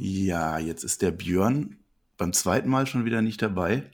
Ja, jetzt ist der Björn beim zweiten Mal schon wieder nicht dabei.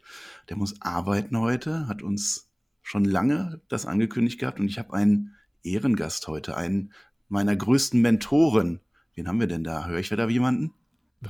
Der muss arbeiten heute, hat uns schon lange das angekündigt gehabt und ich habe einen Ehrengast heute, einen meiner größten Mentoren. Wen haben wir denn da? Höre ich wieder jemanden?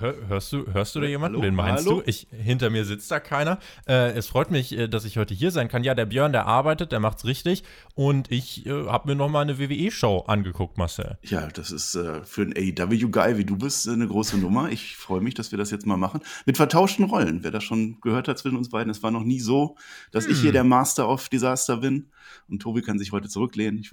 Hörst du, hörst du da jemanden? Hallo? Den meinst Hallo? du? Ich, hinter mir sitzt da keiner. Äh, es freut mich, äh, dass ich heute hier sein kann. Ja, der Björn, der arbeitet, der macht's richtig. Und ich äh, habe mir noch mal eine WWE-Show angeguckt, Marcel. Ja, das ist äh, für einen AEW-Guy wie du bist äh, eine große Nummer. Ich freue mich, dass wir das jetzt mal machen. Mit vertauschten Rollen. Wer das schon gehört hat zwischen uns beiden, es war noch nie so, dass ich hier der Master of Disaster bin. Und Tobi kann sich heute zurücklehnen. Ich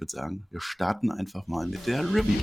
würde sagen, wir starten einfach mal mit der Review.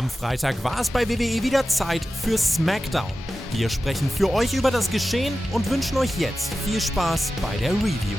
Am Freitag war es bei WWE wieder Zeit für SmackDown. Wir sprechen für euch über das Geschehen und wünschen euch jetzt viel Spaß bei der Review.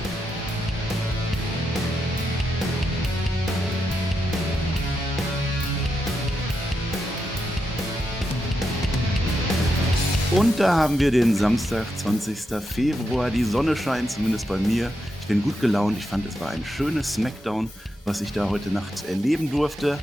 Und da haben wir den Samstag, 20. Februar. Die Sonne scheint, zumindest bei mir. Ich bin gut gelaunt. Ich fand, es war ein schönes Smackdown, was ich da heute Nacht erleben durfte.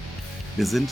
Wir sind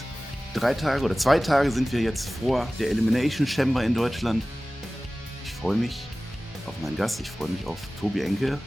drei Tage oder zwei Tage sind wir jetzt vor der Elimination Chamber in Deutschland. Ich freue mich auf meinen Gast. Ich freue mich auf Tobi Enke.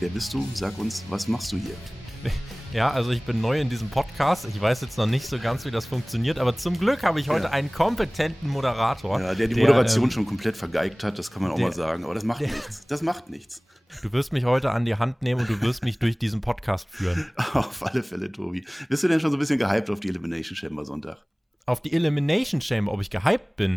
Wer bist du? Sag uns, was machst du hier? Ja, also ich bin neu in diesem Podcast. Ich weiß jetzt noch nicht so ganz, wie das funktioniert, aber zum Glück habe ich heute Ja. einen kompetenten Moderator. Ja, der die Moderation ähm, schon komplett vergeigt hat, das kann man auch der- mal sagen. Aber das macht der- nichts. Das macht nichts. Du wirst mich heute an die Hand nehmen und du wirst mich durch diesen Podcast führen. Auf alle Fälle, Tobi. Bist du denn schon so ein bisschen gehypt auf die Elimination Chamber Sonntag? Auf die Elimination Chamber, ob ich gehypt bin.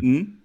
Hm?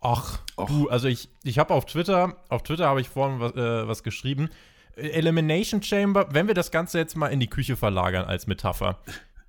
Ach, Och. du, also ich, ich habe auf Twitter, auf Twitter habe ich vorhin was, äh, was geschrieben. Elimination Chamber, wenn wir das Ganze jetzt mal in die Küche verlagern als Metapher.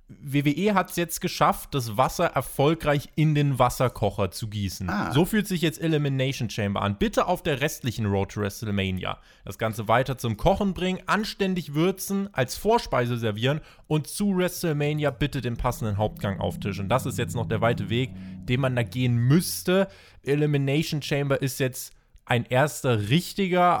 WWE hat es jetzt geschafft, das Wasser erfolgreich in den Wasserkocher zu gießen. Ah. So fühlt sich jetzt Elimination Chamber an. Bitte auf der restlichen Road to WrestleMania das Ganze weiter zum Kochen bringen, anständig würzen, als Vorspeise servieren und zu WrestleMania bitte den passenden Hauptgang auftischen. Das ist jetzt noch der weite Weg, den man da gehen müsste. Elimination Chamber ist jetzt ein erster richtiger,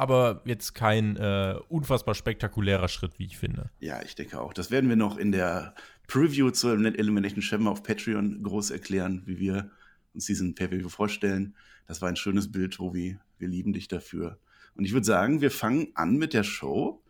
aber jetzt kein äh, unfassbar spektakulärer Schritt, wie ich finde. Ja, ich denke auch. Das werden wir noch in der Preview zur Elimination Chamber auf Patreon groß erklären, wie wir uns diesen Pay-Per-View vorstellen. Das war ein schönes Bild, Tobi. Wir lieben dich dafür. Und ich würde sagen, wir fangen an mit der Show,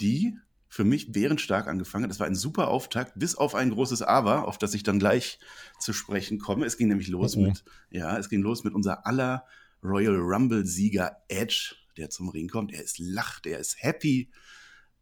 die für mich bärenstark angefangen hat. Das war ein super Auftakt, bis auf ein großes Aber, auf das ich dann gleich zu sprechen komme. Es ging nämlich los Oh, oh. mit, ja, es ging los mit unser aller Royal Rumble-Sieger Edge, der zum Ring kommt. Er ist lacht, er ist happy.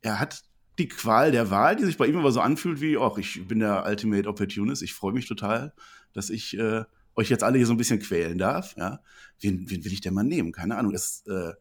Er hat die Qual der Wahl, die sich bei ihm aber so anfühlt wie, ach, ich bin der Ultimate Opportunist, ich freue mich total, dass ich äh, euch jetzt alle hier so ein bisschen quälen darf. Ja? Wen, wen will ich denn mal nehmen? Keine Ahnung. Es, äh,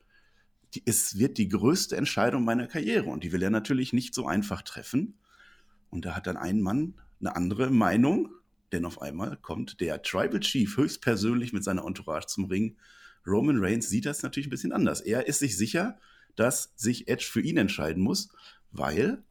die, es wird die größte Entscheidung meiner Karriere und die will er natürlich nicht so einfach treffen. Und da hat dann ein Mann eine andere Meinung, denn auf einmal kommt der Tribal Chief höchstpersönlich mit seiner Entourage zum Ring. Roman Reigns sieht das natürlich ein bisschen anders. Er ist sich sicher, dass sich Edge für ihn entscheiden muss, weil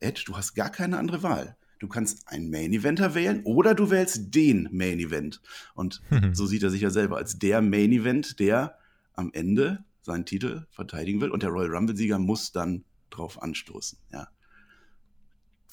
Edge, du hast gar keine andere Wahl. Du kannst einen Main Eventer wählen oder du wählst den Main Event. Und so sieht er sich ja selber als der Main Event, der am Ende seinen Titel verteidigen will. Und der Royal Rumble-Sieger muss dann drauf anstoßen. Ja.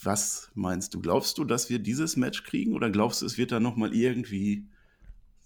Was meinst du? Glaubst du, dass wir dieses Match kriegen oder glaubst du, es wird da nochmal irgendwie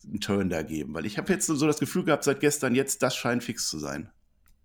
einen Turn da geben? Weil ich habe jetzt so das Gefühl gehabt seit gestern, jetzt das scheint fix zu sein.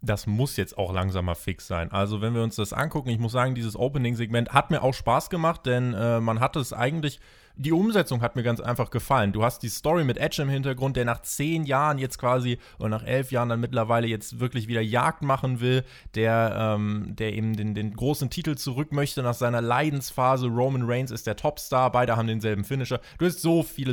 Das muss jetzt auch langsam mal fix sein. Also, wenn wir uns das angucken, ich muss sagen, dieses Opening-Segment hat mir auch Spaß gemacht, denn äh, man hat es eigentlich, die Umsetzung hat mir ganz einfach gefallen. Du hast die Story mit Edge im Hintergrund, der nach zehn Jahren jetzt quasi, oder nach elf Jahren dann mittlerweile jetzt wirklich wieder Jagd machen will, der, ähm, der eben den, den großen Titel zurück möchte nach seiner Leidensphase. Roman Reigns ist der Topstar, beide haben denselben Finisher. Du hast so viele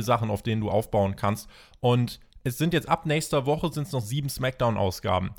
Sachen, auf denen du aufbauen kannst. Und es sind jetzt ab nächster Woche sind es noch sieben Smackdown-Ausgaben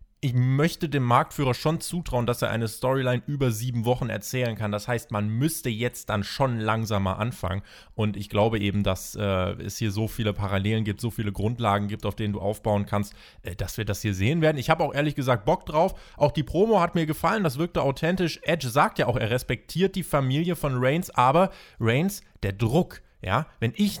ich möchte dem Marktführer schon zutrauen, dass er eine Storyline über sieben Wochen erzählen kann. Das heißt, man müsste jetzt dann schon langsamer anfangen. Und ich glaube eben, dass äh, es hier so viele Parallelen gibt, so viele Grundlagen gibt, auf denen du aufbauen kannst, äh, dass wir das hier sehen werden. Ich habe auch ehrlich gesagt Bock drauf. Auch die Promo hat mir gefallen, das wirkte authentisch. Edge sagt ja auch, er respektiert die Familie von Reigns, aber Reigns, der Druck, ja, wenn ich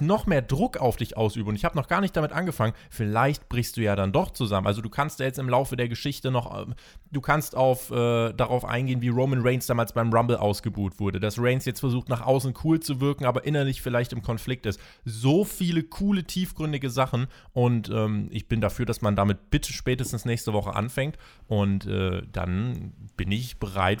noch mehr Druck auf dich ausübe und ich habe noch gar nicht damit angefangen, vielleicht brichst du ja dann doch zusammen. Also du kannst ja jetzt im Laufe der Geschichte noch, äh, du kannst auf, äh, darauf eingehen, wie Roman Reigns damals beim Rumble ausgebuht wurde, dass Reigns jetzt versucht nach außen cool zu wirken, aber innerlich vielleicht im Konflikt ist. So viele coole, tiefgründige Sachen und ähm, ich bin dafür, dass man damit bitte spätestens nächste Woche anfängt und äh, dann bin ich bereit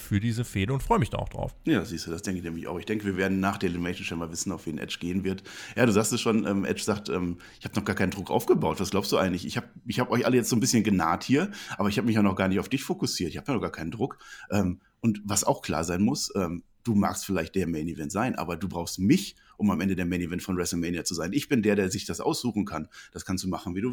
für diese Fehde und freue mich da auch drauf. Ja, siehst du, das denke ich nämlich auch. Ich denke, wir werden nach der Elimination schon mal wissen, auf wen Edge geht gehen wird. Ja, du sagst es schon, ähm, Edge sagt, ähm, ich habe noch gar keinen Druck aufgebaut. Was glaubst du eigentlich? Ich habe ich hab euch alle jetzt so ein bisschen genaht hier, aber ich habe mich ja noch gar nicht auf dich fokussiert. Ich habe ja noch gar keinen Druck. Ähm, und was auch klar sein muss, ähm, du magst vielleicht der Main Event sein, aber du brauchst mich, um am Ende der Main Event von WrestleMania zu sein. Ich bin der, der sich das aussuchen kann. Das kannst du machen, wie du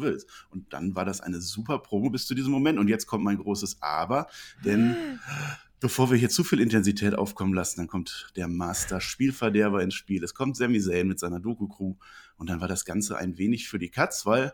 willst. Und dann war das eine super Promo bis zu diesem Moment. Und jetzt kommt mein großes Aber, denn bevor wir hier zu viel Intensität aufkommen lassen, dann kommt der Master Spielverderber ins Spiel. Es kommt Sami Zayn mit seiner Doku-Crew und dann war das Ganze ein wenig für die Katz, weil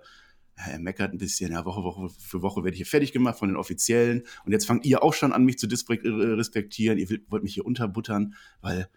er meckert ein bisschen, ja, Woche, Woche für Woche werde ich hier fertig gemacht von den Offiziellen und jetzt fangt ihr auch schon an, mich zu äh, respektieren. Ihr wollt mich hier unterbuttern, weil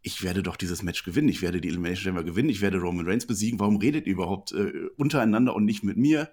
ich werde doch dieses Match gewinnen. Ich werde die Elimination Chamber gewinnen. Ich werde Roman Reigns besiegen. Warum redet ihr überhaupt äh, untereinander und nicht mit mir?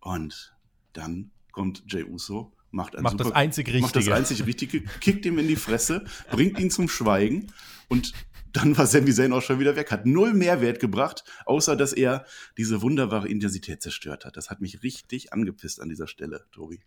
Und dann kommt Jay Uso macht, macht super, das einzig Richtige. Macht das einzig Richtige, kickt ihm in die Fresse, bringt ihn zum Schweigen und dann war Sami Zayn auch schon wieder weg. Hat null Mehrwert gebracht, außer dass er diese wunderbare Intensität zerstört hat. Das hat mich richtig angepisst an dieser Stelle, Tobi.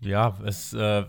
Ja, es äh,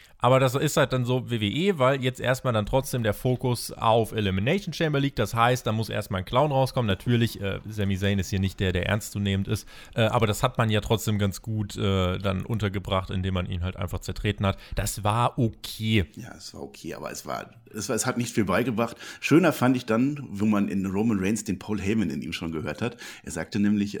aber das ist halt dann so WWE, weil jetzt erstmal dann trotzdem der Fokus auf Elimination Chamber liegt. Das heißt, da muss erstmal ein Clown rauskommen. Natürlich, äh, Sami Zayn ist hier nicht der, der ernstzunehmend ist. Äh, aber das hat man ja trotzdem ganz gut äh, dann untergebracht, indem man ihn halt einfach zertreten hat. Das war okay. Ja, es war okay, aber es war, es war, es hat nicht viel beigebracht. Schöner fand ich dann, wo man in Roman Reigns den Paul Heyman in ihm schon gehört hat. Er sagte nämlich,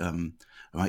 ähm,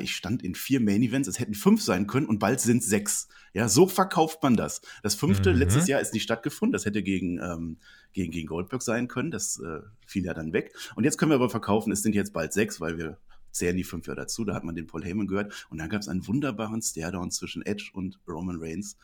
ich stand in vier Main Events, es hätten fünf sein können und bald sind sechs. Ja, so verkauft man das. Das fünfte mhm. letztes Jahr ist nicht stattgefunden, das hätte gegen, ähm, gegen, gegen Goldberg sein können, das äh, fiel ja dann weg. Und jetzt können wir aber verkaufen, es sind jetzt bald sechs, weil wir zählen die fünf ja dazu, da hat man den Paul Heyman gehört. Und dann gab es einen wunderbaren Stairdown zwischen Edge und Roman Reigns.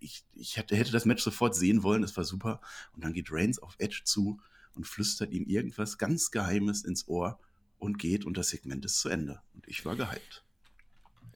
Ich, ich hätte, hätte das Match sofort sehen wollen, das war super. Und dann geht Reigns auf Edge zu und flüstert ihm irgendwas ganz Geheimes ins Ohr und geht und das Segment ist zu Ende. Und ich war gehypt.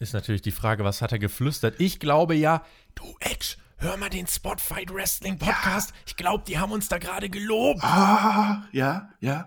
Ist natürlich die Frage, was hat er geflüstert? Ich glaube ja, du Edge, hör mal den Spotfight Wrestling Podcast. Ja. Ich glaube, die haben uns da gerade gelobt. Ah, ja, ja.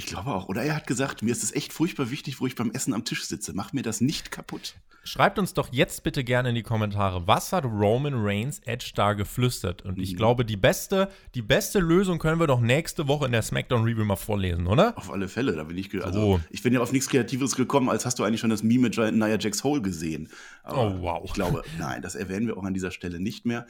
Ich glaube auch. Oder er hat gesagt, mir ist es echt furchtbar wichtig, wo ich beim Essen am Tisch sitze. Mach mir das nicht kaputt. Schreibt uns doch jetzt bitte gerne in die Kommentare, was hat Roman Reigns Edge da geflüstert? Und ich mhm. glaube, die beste, die beste Lösung können wir doch nächste Woche in der SmackDown Review mal vorlesen, oder? Auf alle Fälle, da bin ich, also so. ich bin ja auf nichts Kreatives gekommen, als hast du eigentlich schon das Meme mit Nia Jax Hole gesehen. Aber oh wow. Ich glaube, nein, das erwähnen wir auch an dieser Stelle nicht mehr.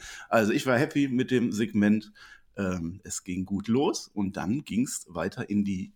Also ich war happy mit dem Segment. Ähm, es ging gut los und dann ging es weiter in die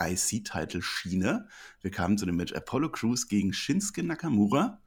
IC-Title-Schiene. Wir kamen zu dem Match Apollo Crews gegen Shinsuke Nakamura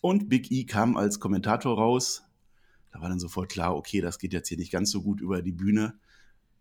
und Big E kam als Kommentator raus. Da war dann sofort klar, okay, das geht jetzt hier nicht ganz so gut über die Bühne.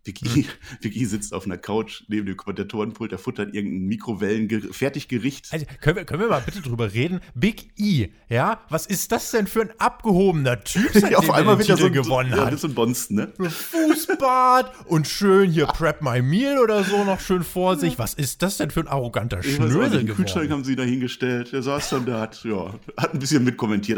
Vicky, Vicky sitzt auf einer Couch neben dem Kommentatorenpult, der futtert irgendein Mikrowellen-Fertiggericht. Also, können, wir, können wir mal bitte drüber reden? Big E, ja? Was ist das denn für ein abgehobener Typ, ja, auf einmal wird er so gewonnen ja, das ist ein Bonsten, ne? Fußbad und schön hier Prep My Meal oder so noch schön vor sich. Was ist das denn für ein arroganter Schnösel Den Kühlschrank haben sie da hingestellt. Der saß dann da, hat, ja, hat ein bisschen mitkommentiert,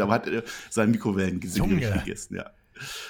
aber hat äh, sein Mikrowellengericht gegessen, ja.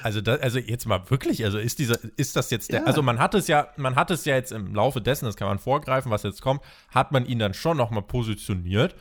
Also, da, also jetzt mal wirklich, also ist dieser, ist das jetzt der, ja. also man hat es ja, man hat es ja jetzt im Laufe dessen, das kann man vorgreifen, was jetzt kommt, hat man ihn dann schon nochmal positioniert.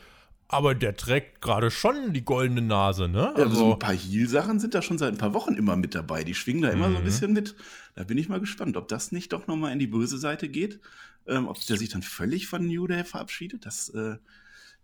Aber der trägt gerade schon die goldene Nase, ne? Also, ja, so ein paar Heal-Sachen sind da schon seit ein paar Wochen immer mit dabei. Die schwingen da immer mhm. so ein mhm. bisschen mit. Da bin ich mal gespannt, ob das nicht doch nochmal in die böse Seite geht. Ähm, ob der sich dann völlig von New Day verabschiedet. Das äh,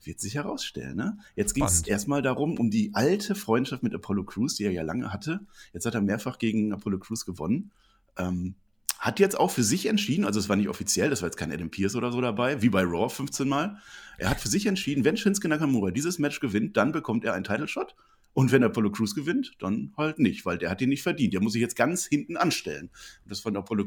wird sich herausstellen. Ne? Jetzt ging es erstmal darum, um die alte Freundschaft mit Apollo Crews, die er ja lange hatte. Jetzt hat er mehrfach gegen Apollo Crews gewonnen. Ähm, hat jetzt auch für sich entschieden, also es war nicht offiziell, das war jetzt kein Adam Pierce oder so dabei, wie bei Raw 15 Mal. Er hat für sich entschieden, wenn Shinsuke Nakamura dieses Match gewinnt, dann bekommt er einen Title Shot. Und wenn Apollo Crews gewinnt, dann halt nicht, weil der hat ihn nicht verdient. Der muss sich jetzt ganz hinten anstellen. Und das fand Apollo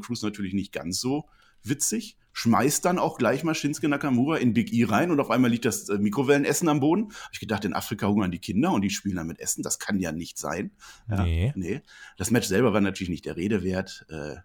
Crews natürlich nicht ganz so witzig, schmeißt dann auch gleich mal Shinsuke Nakamura in Big E rein und auf einmal liegt das äh, Mikrowellenessen am Boden. Hab ich gedacht, in Afrika hungern die Kinder und die spielen dann mit Essen. Das kann ja nicht sein. Ja, nee. nee. Das Match selber war natürlich nicht der Rede wert. Äh,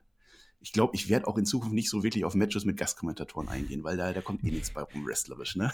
ich glaube, ich werde auch in Zukunft nicht so wirklich auf Matches mit Gastkommentatoren eingehen, weil da, da kommt eh nichts bei rum wrestlerisch, ne?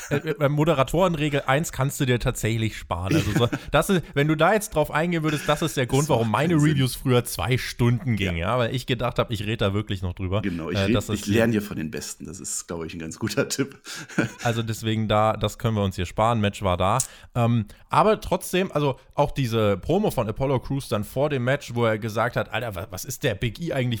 Äh, Bei Moderatorenregel 1 kannst du dir tatsächlich sparen. Also so, das ist, wenn du da jetzt drauf eingehen würdest, das ist der Grund, warum meine Sinn. Reviews früher zwei Stunden gingen, ja, Ja. weil ich gedacht habe, ich rede da wirklich noch drüber. Genau, ich, Äh, red- ich lerne hier von den Besten. Das ist, glaube ich, ein ganz guter Tipp. Also deswegen da, das können wir uns hier sparen. Match war da. Ähm, aber trotzdem, also auch diese Promo von Apollo Crews dann vor dem Match, wo er gesagt hat, Alter, wa- was ist der Big E eigentlich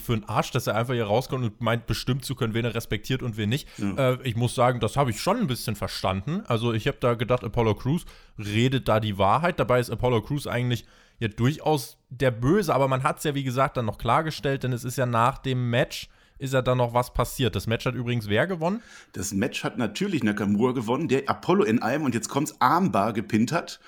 für ein Arsch, dass er einfach hier rauskommt und meint, bestimmt zu können, wen er respektiert und wen nicht. Äh, ich muss sagen, das habe ich schon ein bisschen verstanden. Also ich habe da gedacht, Apollo Crews redet da die Wahrheit. Dabei ist Apollo Crews eigentlich ja durchaus der Böse, aber man hat es ja, wie gesagt, dann noch klargestellt, denn es ist ja nach dem Match ist ja dann noch was passiert. Das Match hat übrigens wer gewonnen? Das Match hat natürlich Nakamura gewonnen, der Apollo in einem und jetzt kommt's Armbar gepinnt hat.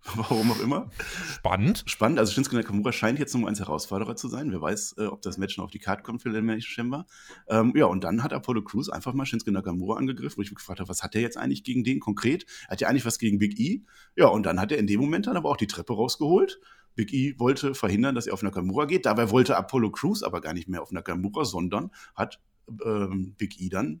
Warum auch immer. Spannend. Spannend. Also Shinsuke Nakamura scheint jetzt Nummer 1 Herausforderer zu sein. Wer weiß, äh, ob das Match noch auf die Karte kommt für Elimination Chamber. Ähm, ja, und dann hat Apollo Crews einfach mal Shinsuke Nakamura angegriffen, wo ich mich gefragt habe, was hat er jetzt eigentlich gegen den konkret? Hat er eigentlich was gegen Big E? Ja, und dann hat er in dem Moment dann aber auch die Treppe rausgeholt. Big E wollte verhindern, dass er auf Nakamura geht. Dabei wollte Apollo Crews aber gar nicht mehr auf Nakamura, sondern hat ähm, Big E dann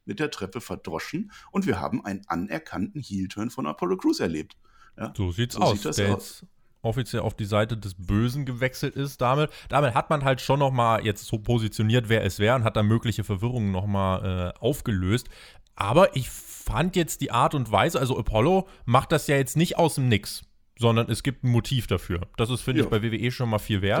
mit der Treppe verdroschen. Und wir haben einen anerkannten Heel-Turn von Apollo Crews erlebt. Ja, So sieht's So aus. sieht der aus. jetzt offiziell auf die Seite des Bösen gewechselt ist. Damit, damit hat man halt schon noch mal jetzt so positioniert, wer es wäre und hat da mögliche Verwirrungen noch mal äh, aufgelöst. Aber ich fand jetzt die Art und Weise, also Apollo macht das ja jetzt nicht aus dem Nix, sondern es gibt ein Motiv dafür. Das ist, finde ich, bei WWE schon mal viel wert.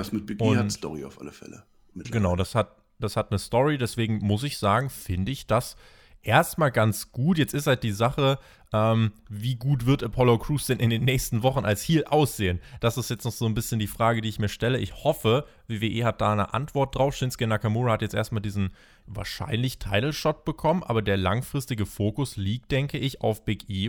Das mit Big E Und- hat Story auf alle Fälle. Genau, das hat, das hat eine Story, deswegen muss ich sagen, finde ich das erstmal ganz gut. Jetzt ist halt die Sache, ähm, wie gut wird Apollo Crews denn in den nächsten Wochen als Heel aussehen? Das ist jetzt noch so ein bisschen die Frage, die ich mir stelle. Ich hoffe, WWE hat da eine Antwort drauf. Shinsuke Nakamura hat jetzt erstmal diesen wahrscheinlich Title-Shot bekommen, aber der langfristige Fokus liegt, denke ich, auf Big E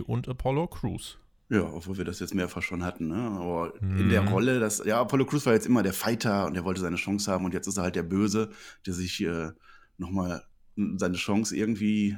und Apollo Crews. Ja, obwohl wir das jetzt mehrfach schon hatten, ne? Aber in Mhm. der Rolle, dass, ja, Apollo Crews war jetzt immer der Fighter und er wollte seine Chance haben und jetzt ist er halt der Böse, der sich äh, nochmal seine Chance irgendwie.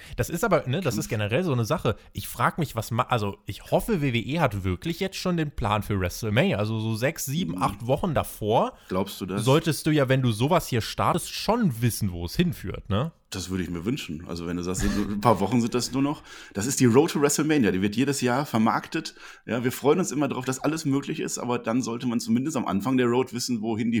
Das ist aber, ne, das ist generell so eine Sache. Ich frage mich, was ma also ich hoffe, WWE hat wirklich jetzt schon den Plan für WrestleMania. Also so sechs, sieben, acht Wochen davor Glaubst du das? solltest du ja, wenn du sowas hier startest, schon wissen, wo es hinführt, ne? Das würde ich mir wünschen. Also wenn du sagst, ein paar Wochen sind das nur noch. Das ist die Road to WrestleMania. Die wird jedes Jahr vermarktet. Ja, wir freuen uns immer darauf, dass alles möglich ist, aber dann sollte man zumindest am Anfang der Road wissen, wohin die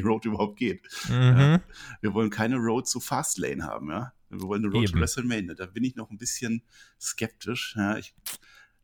Road überhaupt geht. Ja. Wir wollen keine Road zu Fastlane haben, ja. Wir wollen eine Road to Eben. WrestleMania. Da bin ich noch ein bisschen skeptisch. Ja, ich,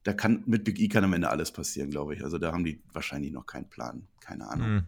da kann mit Big E kann am Ende alles passieren, glaube ich. Also da haben die wahrscheinlich noch keinen Plan. Keine Ahnung. Mhm.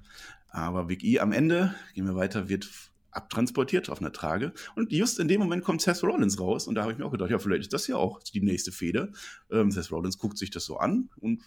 Aber Big E am Ende, gehen wir weiter, wird abtransportiert auf einer Trage. Und just in dem Moment kommt Seth Rollins raus. Und da habe ich mir auch gedacht, ja, vielleicht ist das ja auch die nächste Fehde. Ähm, Seth Rollins guckt sich das so an und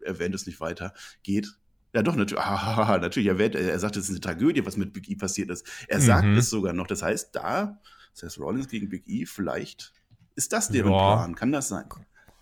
erwähnt es nicht weiter. Geht. Ja, doch, natürlich. Ah, natürlich. Er, erwähnt, er sagt, es ist eine Tragödie, was mit Big E passiert ist. Er sagt Mhm. es sogar noch. Das heißt, da, Seth Rollins gegen Big E, vielleicht ist das deren Ja. Plan. Kann das sein?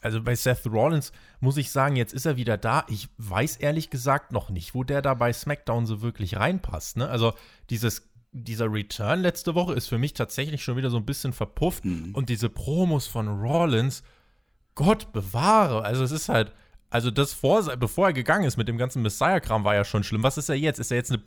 Also bei Seth Rollins muss ich sagen, jetzt ist er wieder da. Ich weiß ehrlich gesagt noch nicht, wo der da bei SmackDown so wirklich reinpasst. Ne? Also dieses, dieser Return letzte Woche ist für mich tatsächlich schon wieder so ein bisschen verpufft. Mhm. Und diese Promos von Rollins, Gott bewahre. Also es ist halt, also das vor, bevor er gegangen ist mit dem ganzen Messiah-Kram war ja schon schlimm. Was ist er jetzt? Ist er jetzt eine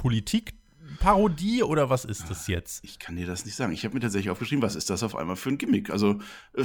Politikparodie oder was ist das jetzt? Ich kann dir das nicht sagen. Ich habe mir tatsächlich aufgeschrieben, was ist das auf einmal für ein Gimmick? Also, äh,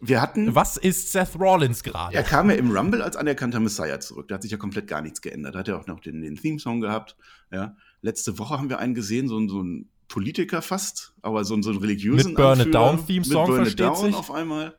wir hatten. Was ist Seth Rollins gerade? Er kam ja im Rumble als anerkannter Messiah zurück. Da hat sich ja komplett gar nichts geändert. Da hat er auch noch den, den Theme-Song gehabt. Ja. Letzte Woche haben wir einen gesehen, so, ein- so ein Politiker fast, aber so, ein- so einen religiösen Mit Burn It Anführer. Down Theme-Song, Mit Burn It versteht Down sich. auf einmal.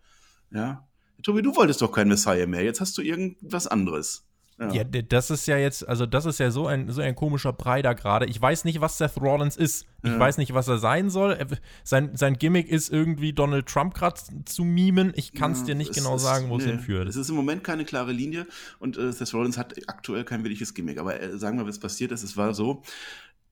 Ja. Tobi, du wolltest doch kein Messiah mehr. Jetzt hast du irgendwas anderes. Ja, d- das ist ja jetzt, also das ist ja so ein, so ein komischer Brei da gerade. Ich weiß nicht, was Seth Rollins ist. Ich Ja. weiß nicht, was er sein soll. Sein, sein Gimmick ist irgendwie Donald Trump gerade zu mimen. Ich kann es dir nicht Es genau ist- sagen, wo es nee, hinführt. Es ist im Moment keine klare Linie und äh, Seth Rollins hat aktuell kein wirkliches Gimmick. Aber äh, sagen wir, was passiert ist. Es war so,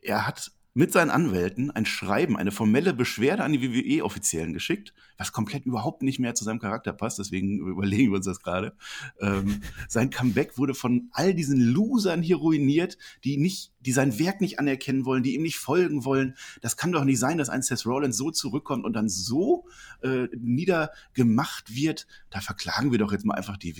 er hat mit seinen Anwälten ein Schreiben, eine formelle Beschwerde an die WWE-Offiziellen geschickt, was komplett überhaupt nicht mehr zu seinem Charakter passt. Deswegen überlegen wir uns das gerade. Ähm, sein Comeback wurde von all diesen Losern hier ruiniert, die nicht, die sein Werk nicht anerkennen wollen, die ihm nicht folgen wollen. Das kann doch nicht sein, dass ein Seth Rollins so zurückkommt und dann so äh, niedergemacht wird. Da verklagen wir doch jetzt mal einfach die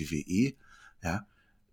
WWE. Ja,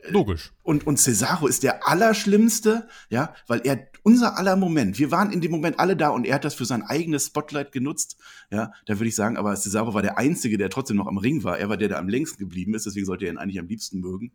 Logisch. und, und Cesaro ist der Allerschlimmste, ja, weil er unser aller Moment. Wir waren in dem Moment alle da und er hat das für sein eigenes Spotlight genutzt. Ja, da würde ich sagen, aber Cesaro war der Einzige, der trotzdem noch am Ring war. Er war der, der am längsten geblieben ist, deswegen sollte er ihn eigentlich am liebsten mögen.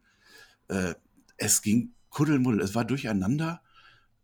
Äh, es ging Kuddelmuddel, es war durcheinander.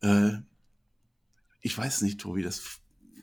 Äh, ich weiß nicht, Tobi, das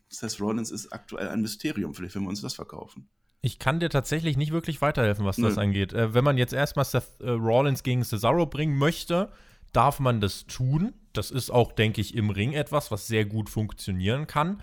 Seth Rollins ist aktuell ein Mysterium. Vielleicht werden wir uns das verkaufen. Ich kann dir tatsächlich nicht wirklich weiterhelfen, was das Nö. angeht. Äh, wenn man jetzt erstmal Seth äh, Rollins gegen Cesaro bringen möchte, darf man das tun. Das ist auch, denke ich, im Ring etwas, was sehr gut funktionieren kann.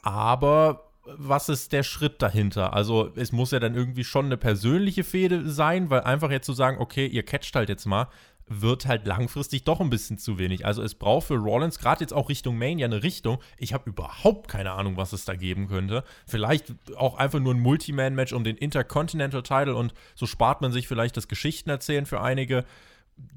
Aber was ist der Schritt dahinter? Also es muss ja dann irgendwie schon eine persönliche Fehde sein, weil einfach jetzt zu sagen, okay, ihr catcht halt jetzt mal, wird halt langfristig doch ein bisschen zu wenig. Also es braucht für Rollins gerade jetzt auch Richtung Mania eine Richtung. Ich habe überhaupt keine Ahnung, was es da geben könnte. Vielleicht auch einfach nur ein Multiman-Match um den Intercontinental Title und so spart man sich vielleicht das Geschichtenerzählen für einige.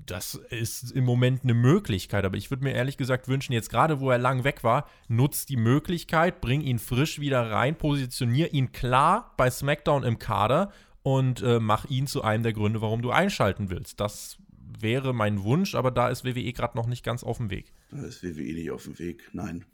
Das ist im Moment eine Möglichkeit, aber ich würde mir ehrlich gesagt wünschen, jetzt gerade wo er lang weg war, nutzt die Möglichkeit, bring ihn frisch wieder rein, positionier ihn klar bei SmackDown im Kader und äh, mach ihn zu einem der Gründe, warum du einschalten willst. Das wäre mein Wunsch, aber da ist WWE gerade noch nicht ganz auf dem Weg. Da ist WWE nicht auf dem Weg, nein.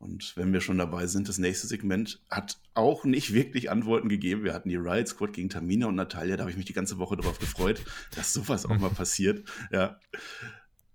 Und wenn wir schon dabei sind, das nächste Segment hat auch nicht wirklich Antworten gegeben. Wir hatten die Riot Squad gegen Tamina und Natalia. Da habe ich mich die ganze Woche darauf gefreut, dass sowas auch mal passiert. Ja.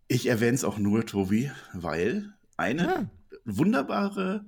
Ich erwähne es auch nur, Tobi, weil eine Ja. wunderbare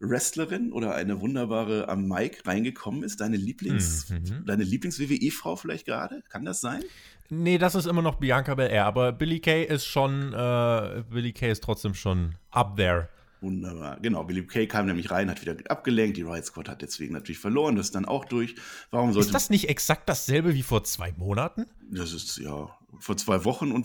Wrestlerin oder eine wunderbare am Mic reingekommen ist. Deine Lieblings, Mhm. deine Lieblings-WWE-Frau vielleicht gerade? Kann das sein? Nee, das ist immer noch Bianca Belair, aber Billy Kay ist schon, äh, Billy Kay ist trotzdem schon up there. Wunderbar. Genau, Billy Kay kam nämlich rein, hat wieder abgelenkt. Die Riot Squad hat deswegen natürlich verloren. Das ist dann auch durch. Warum sollte Ist das nicht exakt dasselbe wie vor zwei Monaten? Das ist ja vor zwei Wochen und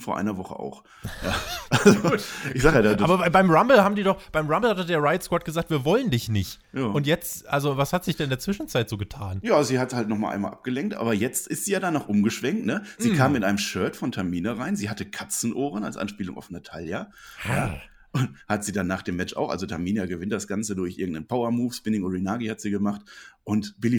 vor einer Woche auch. Ja. Also, ich sage ja, das, Aber bei- beim Rumble haben die doch, beim Rumble hatte der Riot Squad gesagt, wir wollen dich nicht. Ja. Und jetzt, also was hat sich denn in der Zwischenzeit so getan? ja, sie hat halt noch mal einmal abgelenkt, aber jetzt ist sie ja danach umgeschwenkt. Ne? Sie Mhm. kam in einem Shirt von Tamina rein. Sie hatte Katzenohren als Anspielung auf Natalia. Ja. Und hat sie dann nach dem Match auch, also Tamina gewinnt das Ganze durch irgendeinen Power-Move, Spinning Orinagi hat sie gemacht. Und Billy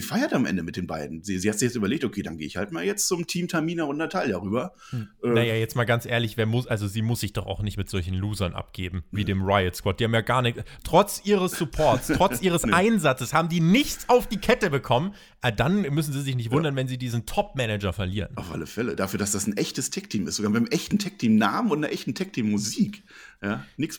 feiert am Ende mit den beiden. Sie, sie hat sich jetzt überlegt, okay, dann gehe ich halt mal jetzt zum Team Tamina und Natalia rüber. Äh, Naja, jetzt mal ganz ehrlich, wer muss, also sie muss sich doch auch nicht mit solchen Losern abgeben, wie dem Riot Squad. Die haben ja gar nicht, trotz ihres Supports, trotz ihres Einsatzes, haben die nichts auf die Kette bekommen. Äh, dann müssen sie sich nicht wundern, wenn sie diesen Top-Manager verlieren. Auf alle Fälle. Dafür, dass das ein echtes Tech-Team ist. Sogar mit einem echten Tech-Team-Namen und einer echten Tech-Team-Musik. Ja, nichts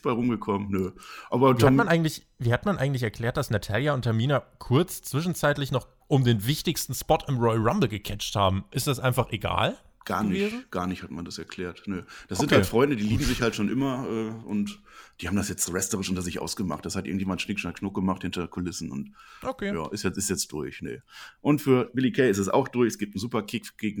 bei rumgekommen, nö. Aber Wie hat man eigentlich, wie hat man eigentlich erklärt, dass Natalia und Tamina kurz zwischenzeitlich noch um den wichtigsten Spot im Royal Rumble gecatcht haben? Ist das einfach egal? gar gewesen? nicht, gar nicht hat man das erklärt. Nö. Das sind Okay. halt Freunde, die lieben sich halt schon immer äh, und die haben das jetzt resterisch unter sich ausgemacht. Das hat irgendjemand Schnick, Schnack, Schnuck gemacht hinter Kulissen und Okay. ja, ist jetzt, ist jetzt durch. Nee. Und für Billy Kay ist es auch durch. Es gibt einen Superkick gegen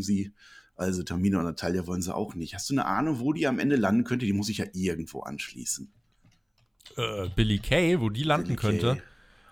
sie. Also Tamina und Natalia wollen sie auch nicht. Hast du eine Ahnung, wo die am Ende landen könnte? Die muss ich ja irgendwo anschließen. Äh, Billy Kay, wo die landen Billy Kay. könnte.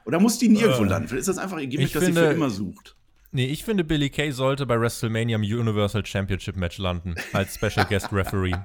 Oder muss die nirgendwo Äh, landen? Vielleicht ist das einfach ein Gimmick, das sie für immer sucht. Nee, ich finde, Billy Kay sollte bei WrestleMania im Universal Championship Match landen, als Special Guest Referee.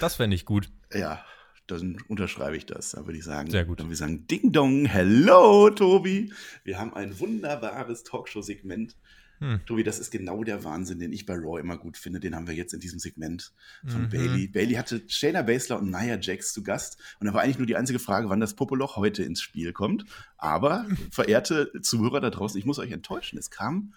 Das fände ich gut. Ja, dann unterschreibe ich das. Dann würde ich sagen, Sehr gut. Dann ich sagen, Ding Dong, hello, Tobi. Wir haben ein wunderbares Talkshow-Segment. Hm. Tobi, das ist genau der Wahnsinn, den ich bei Raw immer gut finde. Den haben wir jetzt in diesem Segment von Mhm. Bailey. Bailey hatte Shayna Baszler und Nia Jax zu Gast. Und da war eigentlich nur die einzige Frage, wann das Popoloch heute ins Spiel kommt. Aber, verehrte Zuhörer da draußen, ich muss euch enttäuschen. Es kam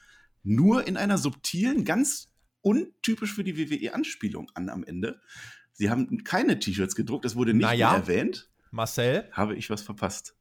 nur in einer subtilen, ganz untypisch für die WWE-Anspielung an am Ende. Sie haben keine T-Shirts gedruckt, es wurde nicht Naja. mehr erwähnt. Marcel, Habe ich was verpasst?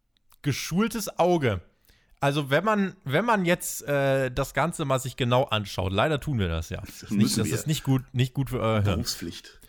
geschultes Auge. Also wenn man, wenn man jetzt äh, das Ganze mal sich genau anschaut, leider tun wir das ja. Das ist, nicht, das ist nicht gut, nicht gut für euer. Berufspflicht.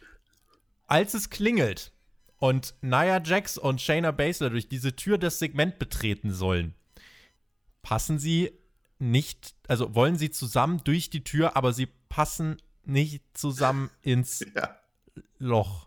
Als es klingelt und Nia Jax und Shayna Baszler durch diese Tür das Segment betreten sollen, passen sie nicht, also wollen sie zusammen durch die Tür, aber sie passen nicht zusammen ins Ja. Loch.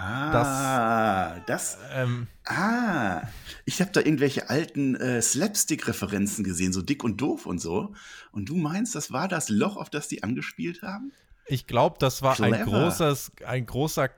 Ah, das. Ähm, Ah, ich habe da irgendwelche alten äh, Slapstick-Referenzen gesehen, so dick und doof und so. Und du meinst, das war das Loch, auf das die angespielt haben? ich glaube, das war ein Clever. großes, ein großer,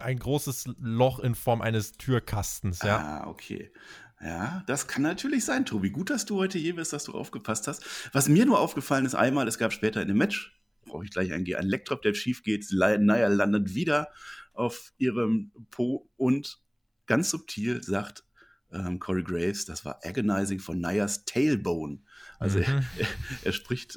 ein großes Loch in Form eines Türkastens, ja. Ah, okay. Ja, das kann natürlich sein, Tobi. Gut, dass du heute hier bist, dass du aufgepasst hast. Was mir nur aufgefallen ist, einmal, es gab später in dem Match, brauche ich gleich eingehen, ein Lecktop, der schief geht. Nia landet wieder auf ihrem Po und ganz subtil sagt ähm, Corey Graves, das war agonizing von Nias Tailbone. Also mhm. er, er, spricht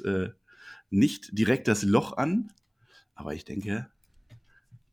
äh, nicht direkt das Loch an, aber ich denke,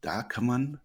da kann man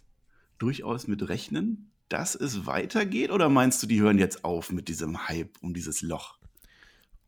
durchaus mit rechnen, dass es weitergeht? Oder meinst du, die hören jetzt auf mit diesem Hype um dieses Loch?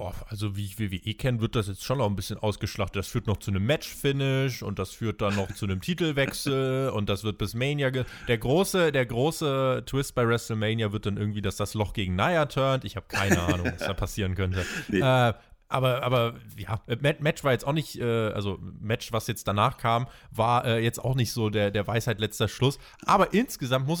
Oh, also wie ich WWE kenne, wird das jetzt schon noch ein bisschen ausgeschlachtet. Das führt noch zu einem Match-Finish und das führt dann noch zu einem Titelwechsel und das wird bis Mania. Der große, der große Twist bei WrestleMania wird dann irgendwie, dass das Loch gegen Nia turnt. Ich habe keine Ahnung, was da passieren könnte. Nee. Äh, aber, aber ja, Match war jetzt auch nicht, äh, also Match, was jetzt danach kam, war äh, jetzt auch nicht so der, der Weisheit letzter Schluss. Aber insgesamt muss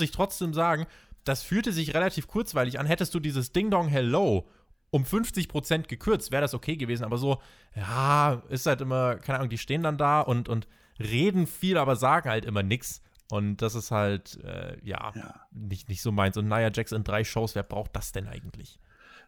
ich trotzdem sagen, das fühlte sich relativ kurzweilig an. Hättest du dieses Ding Dong Hello um 50% gekürzt, wäre das okay gewesen. Aber so, ja, ist halt immer, keine Ahnung, die stehen dann da und, und reden viel, aber sagen halt immer nichts. Und das ist halt, äh, ja, ja, Nicht, nicht so meins. Und Nia Jax in drei Shows, wer braucht das denn eigentlich?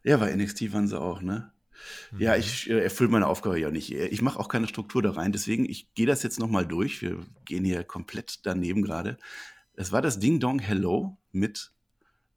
Ja, bei NXT waren sie auch, ne? Ja, mhm. ich äh, erfülle meine Aufgabe ja nicht. Ich mache auch keine Struktur da rein, deswegen, ich gehe das jetzt nochmal durch. Wir gehen hier komplett daneben gerade. Es war das Ding Dong Hello mit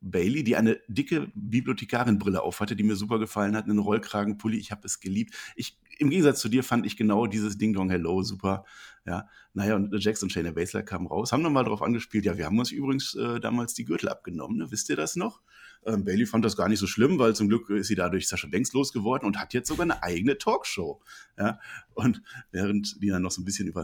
Bailey, die eine dicke Bibliothekarinbrille aufhatte, die mir super gefallen hat, einen Rollkragenpulli. Ich habe es geliebt. Ich, Im Gegensatz zu dir fand ich genau dieses Ding Dong Hello super. Ja, naja, und Jackson und Shayna Baszler kamen raus, haben nochmal drauf angespielt. Ja, wir haben uns übrigens äh, damals die Gürtel abgenommen. Ne? Wisst ihr das noch? Ähm, Bailey fand das gar nicht so schlimm, weil zum Glück ist sie dadurch Sascha Banks losgeworden und hat jetzt sogar eine eigene Talkshow. Ja? Und während die dann noch so ein bisschen über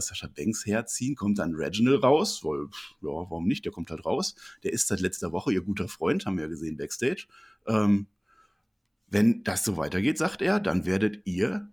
Sascha Banks herziehen, kommt dann Reginald raus, weil, ja, warum nicht? Der kommt halt raus. Der ist seit letzter Woche ihr guter Freund, haben wir ja gesehen backstage. Ähm, wenn das so weitergeht, sagt er, dann werdet ihr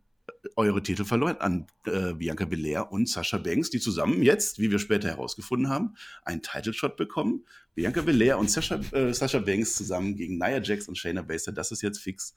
eure Titel verloren an äh, Bianca Belair und Sascha Banks, die zusammen jetzt, wie wir später herausgefunden haben, einen Title Shot bekommen. Bianca Belair und Sascha, äh, Sascha Banks zusammen gegen Nia Jax und Shayna Baszler, das ist jetzt fix.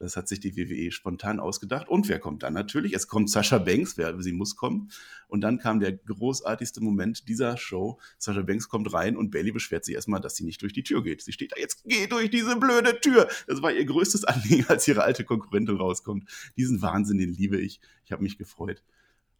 Das hat sich die WWE spontan ausgedacht. Und wer kommt dann natürlich? Es kommt Sascha Banks, wer, sie muss kommen. Und dann kam der großartigste Moment dieser Show. Sascha Banks kommt rein und Bailey beschwert sich erstmal, dass sie nicht durch die Tür geht. Sie steht da jetzt, geh durch diese blöde Tür. Das war ihr größtes Anliegen, als ihre alte Konkurrentin rauskommt. Diesen Wahnsinn, den liebe ich. Ich habe mich gefreut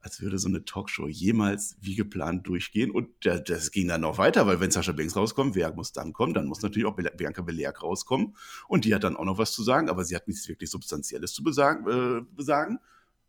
als würde so eine Talkshow jemals wie geplant durchgehen. Und das, ging dann noch weiter, weil wenn Sascha Banks rauskommt, wer muss dann kommen? Dann muss natürlich auch Bianca Belair rauskommen. Und die hat dann auch noch was zu sagen, aber sie hat nichts wirklich Substanzielles zu besagen. Äh, besagen.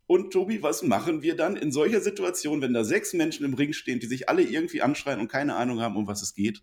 Und Tobi, was machen wir dann in solcher Situation, wenn da sechs Menschen im Ring stehen, die sich alle irgendwie anschreien und keine Ahnung haben, um was es geht?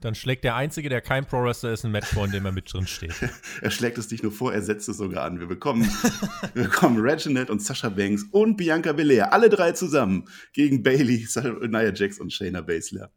Dann schlägt der Einzige, der kein Pro-Wrestler ist, ein Match vor, in dem er mit drin steht. er schlägt es nicht nur vor, er setzt es sogar an. Wir bekommen, wir bekommen Reginald und Sasha Banks und Bianca Belair, alle drei zusammen, gegen Bailey, Nia Jax und Shayna Baszler.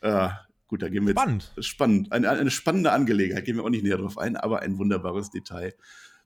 Äh, gut, da gehen wir Spannend. Jetzt, spannend. Eine, eine spannende Angelegenheit, gehen wir auch nicht näher drauf ein, aber ein wunderbares Detail.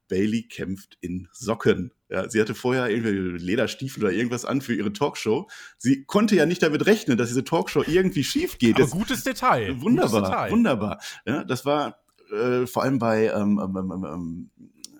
Bailey kämpft in Socken. Ja, sie hatte vorher irgendwie Lederstiefel oder irgendwas an für ihre Talkshow. Sie konnte ja nicht damit rechnen, dass diese Talkshow irgendwie schief geht. Aber das, gutes Detail. Wunderbar, gutes Detail. wunderbar. Ja, das war äh, vor allem bei ähm, ähm, ähm, ähm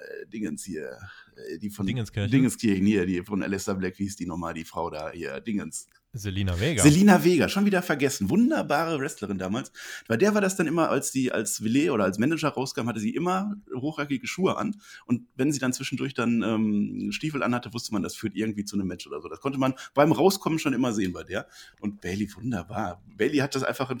äh, Dingens hier, äh, die von Dingenskirchen. Dingenskirchen hier, die von Alistair Black, wie hieß die nochmal, die Frau da hier, Dingens. Selina Vega. Selina Vega, schon wieder vergessen. Wunderbare Wrestlerin damals. Bei der war das dann immer, als die als Villet oder als Manager rauskam, hatte sie immer hochhackige Schuhe an. Und wenn sie dann zwischendurch dann ähm, Stiefel anhatte, wusste man, das führt irgendwie zu einem Match oder so. Das konnte man beim Rauskommen schon immer sehen bei der. Und Bailey, wunderbar. Bailey hat das einfach einen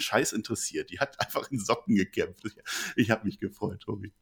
Scheiß interessiert. Die hat einfach in Socken gekämpft. Ich habe mich gefreut, Tobi.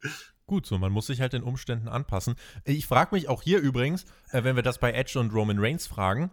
Gut, so man muss sich halt den Umständen anpassen. Ich frage mich auch hier übrigens, äh, wenn wir das bei Edge und Roman Reigns fragen,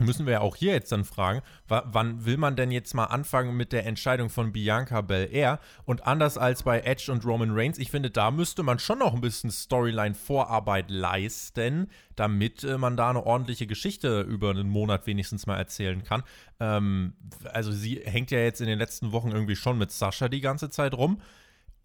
müssen wir ja auch hier jetzt dann fragen, wann will man denn jetzt mal anfangen mit der Entscheidung von Bianca Belair? Und anders als bei Edge und Roman Reigns, ich finde, da müsste man schon noch ein bisschen Storyline-Vorarbeit leisten, damit äh, man da eine ordentliche Geschichte über einen Monat wenigstens mal erzählen kann. Ähm, also sie hängt ja jetzt in den letzten Wochen irgendwie schon mit Sascha die ganze Zeit rum.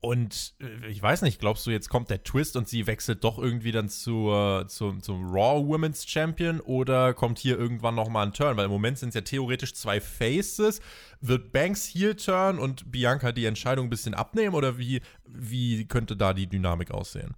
Und äh, ich weiß nicht, glaubst du, jetzt kommt der Twist und sie wechselt doch irgendwie dann zur, zum, zum Raw Women's Champion oder kommt hier irgendwann nochmal ein Turn? Weil im Moment sind es ja theoretisch zwei Faces. Wird Banks Heel Turn und Bianca die Entscheidung ein bisschen abnehmen oder wie, wie könnte da die Dynamik aussehen?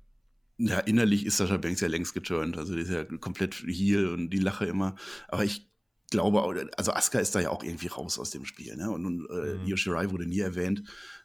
Ja, innerlich ist Sascha Banks ja längst geturnt. Also die ist ja komplett Heel und die lache immer. Aber ich glaube, also Asuka ist da ja auch irgendwie raus aus dem Spiel. Ne? Und, und äh, mhm. Yoshirai wurde nie erwähnt.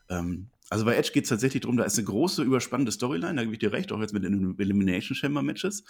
Ähm, also bei Edge geht es tatsächlich darum, da ist eine große, überspannende Storyline, da gebe ich dir recht, auch jetzt mit den Elimination Chamber Matches.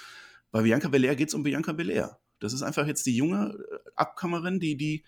Bei Bianca Belair geht es um Bianca Belair. Das ist einfach jetzt die junge äh, Abkammerin, die, die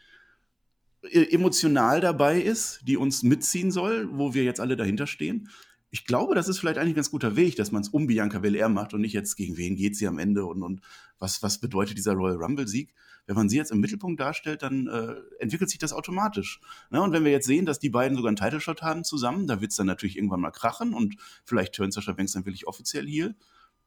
äh, emotional dabei ist, die uns mitziehen soll, wo wir jetzt alle dahinter stehen. Ich glaube, das ist vielleicht eigentlich ein ganz guter Weg, dass man es um Bianca Belair macht und nicht jetzt gegen wen geht sie am Ende und, und was, was bedeutet dieser Royal Rumble-Sieg. Wenn man sie jetzt im Mittelpunkt darstellt, dann äh, entwickelt sich das automatisch. Ne? Und wenn wir jetzt sehen, dass die beiden sogar einen Title-Shot haben zusammen, da wird es dann natürlich irgendwann mal krachen und vielleicht turnt Sascha Banks dann wirklich offiziell hier.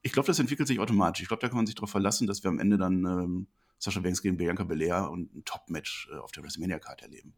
Ich glaube, das entwickelt sich automatisch. Ich glaube, da kann man sich darauf verlassen, dass wir am Ende dann ähm, Sascha Banks gegen Bianca Belair und ein Top-Match äh, auf der WrestleMania-Card erleben.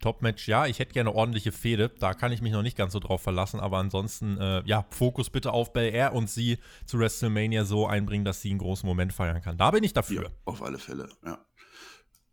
Top-Match, ja, ich hätte gerne ordentliche Fehde. Da kann ich mich noch nicht ganz so drauf verlassen, aber ansonsten, äh, ja, Fokus bitte auf Bel Air und sie zu WrestleMania so einbringen, dass sie einen großen Moment feiern kann. Da bin ich dafür. Ja, auf alle Fälle, ja.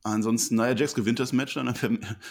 Ansonsten, naja, Jax gewinnt das Match dann,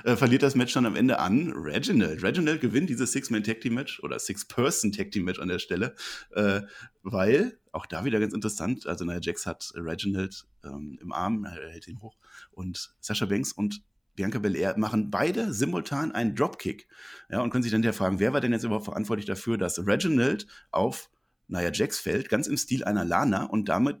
äh, verliert das Match dann am Ende an Reginald. Reginald gewinnt dieses Six-Man-Tag-Team-Match oder Six-Person-Tag-Team-Match an der Stelle, äh, weil, auch da wieder ganz interessant, also naja, Jax hat Reginald ähm, im Arm, er hält ihn hoch und Sascha Banks und Bianca Belair machen beide simultan einen Dropkick. Ja, und können sich dann ja fragen, wer war denn jetzt überhaupt verantwortlich dafür, dass Reginald auf Nia Jax fällt, ganz im Stil einer Lana und damit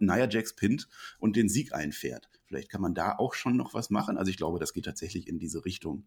Nia Jax pinnt und den Sieg einfährt. Vielleicht kann man da auch schon noch was machen. Also ich glaube, das geht tatsächlich in diese Richtung.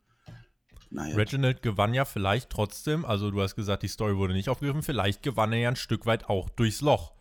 Naja. Reginald gewann ja vielleicht trotzdem, also du hast gesagt, die Story wurde nicht aufgegriffen, vielleicht gewann er ja ein Stück weit auch durchs Loch.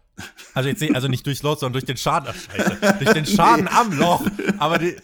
Also jetzt also nicht durchs Loch, sondern durch den Schaden. Ach, Scheiße, durch den Schaden nee. am Loch. Aber die,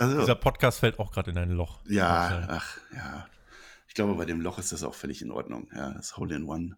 also, Dieser Podcast fällt auch gerade in ein Loch. Ja, ach, ja. Ich glaube, bei dem Loch ist das auch völlig in Ordnung. Ja, das Hole in One.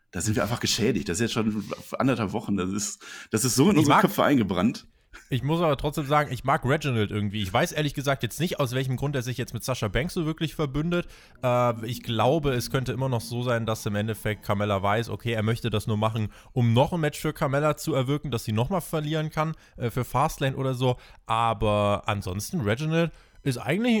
Da sind wir einfach geschädigt. Das ist jetzt schon anderthalb Wochen. Das ist, das ist so in unsere Köpfe eingebrannt. Ich muss aber trotzdem sagen, ich mag Reginald irgendwie. Ich weiß ehrlich gesagt jetzt nicht, aus welchem Grund er sich jetzt mit Sascha Banks so wirklich verbündet. Äh, ich glaube, es könnte immer noch so sein, dass im Endeffekt Carmella weiß, okay, er möchte das nur machen, um noch ein Match für Carmella zu erwirken, dass sie nochmal verlieren kann äh, für Fastlane oder so. Aber ansonsten, Reginald ist eigentlich,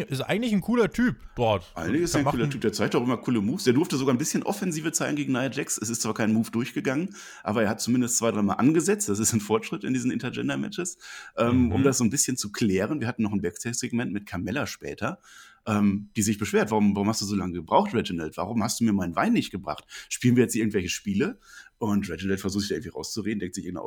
ist eigentlich ein cooler Typ dort. Eigentlich ist er ein cooler Typ, der zeigt auch immer coole Moves. Der durfte sogar ein bisschen Offensive zeigen gegen Nia Jax. Es ist zwar kein Move durchgegangen, aber er hat zumindest zwei, dreimal angesetzt. Das ist ein Fortschritt in diesen Intergender-Matches. Ähm, mhm. Um das so ein bisschen zu klären, wir hatten noch ein Backstage-Segment mit Carmella später, ähm, die sich beschwert, warum, warum hast du so lange gebraucht, Reginald? Warum hast du mir meinen Wein nicht gebracht? Spielen wir jetzt irgendwelche Spiele? Und Reginald versucht sich da irgendwie rauszureden, denkt sich irgendeine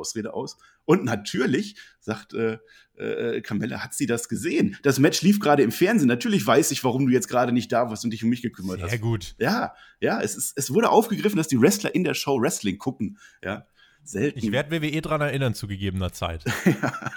Ausrede aus. Und natürlich sagt äh, äh, Carmella, hat sie das gesehen? Das Match lief gerade im Fernsehen. Natürlich weiß ich, warum du jetzt gerade nicht da warst und dich um mich gekümmert Sehr hast. Sehr gut. Ja, ja, es, ist, es wurde aufgegriffen, dass die Wrestler in der Show Wrestling gucken. Ja, selten. Ich werde WWE dran erinnern zu gegebener Zeit. ja.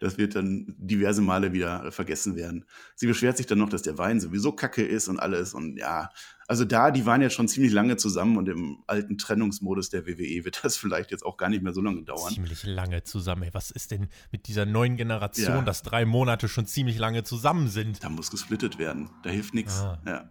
Das wird dann diverse Male wieder vergessen werden. Sie beschwert sich dann noch, dass der Wein sowieso kacke ist und alles. Und ja, also da, die waren jetzt schon ziemlich lange zusammen und im alten Trennungsmodus der WWE wird das vielleicht jetzt auch gar nicht mehr so lange dauern. Ziemlich lange zusammen. Ey, was ist denn mit dieser neuen Generation, ja. dass drei Monate schon ziemlich lange zusammen sind? Da muss gesplittet werden. Da hilft nichts. Ah. Ja.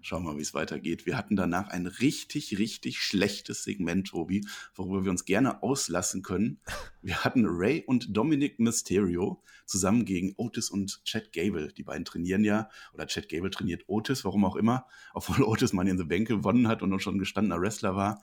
Schauen wir mal, wie es weitergeht. Wir hatten danach ein richtig, richtig schlechtes Segment, Tobi, worüber wir uns gerne auslassen können. Wir hatten Ray und Dominic Mysterio zusammen gegen Otis und Chad Gable. Die beiden trainieren ja, oder Chad Gable trainiert Otis, warum auch immer, obwohl Otis Money in the Bank gewonnen hat und schon gestandener Wrestler war.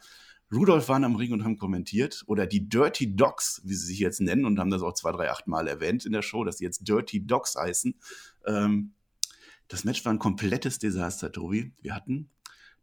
Rudolf waren am Ring und haben kommentiert, oder die Dirty Dogs, wie sie sich jetzt nennen, und haben das auch zwei, drei, acht Mal erwähnt in der Show, dass sie jetzt Dirty Dogs heißen. Ähm, das Match war ein komplettes Desaster, Tobi. Wir hatten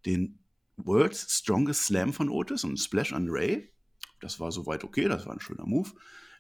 den World's Strongest Slam von Otis und Splash on Ray. Das war soweit okay, das war ein schöner Move.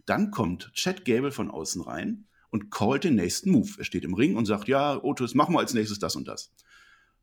Dann kommt Chad Gable von außen rein und callt den nächsten Move. Er steht im Ring und sagt, ja, Otis, mach mal als nächstes das und das.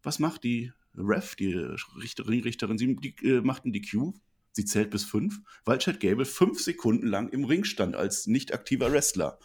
Was macht die Ref, die Richter, Ringrichterin? Sie die, äh, macht einen DQ. Sie zählt bis fünf, weil Chad Gable fünf Sekunden lang im Ring stand als nicht aktiver Wrestler.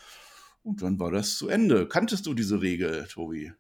Und dann war das zu Ende. Kanntest du diese Regel, Tobi?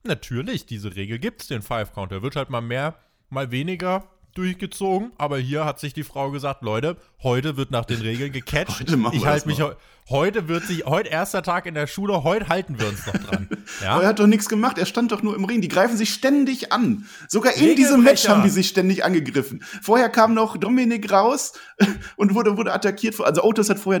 Natürlich, diese Regel gibt es, den Five Count. Der wird halt mal mehr, mal weniger durchgezogen, aber hier hat sich die Frau gesagt, Leute, heute wird nach den Regeln gecatcht. heute machen ich halte mich heute wird sich heute erster Tag in der Schule, heute halten wir uns noch dran. Ja? Aber er hat doch nichts gemacht, er stand doch nur im Ring. Die greifen sich ständig an. Sogar in diesem Match haben die sich ständig angegriffen. Vorher kam noch Dominik raus und wurde wurde attackiert. Also Otis hat vorher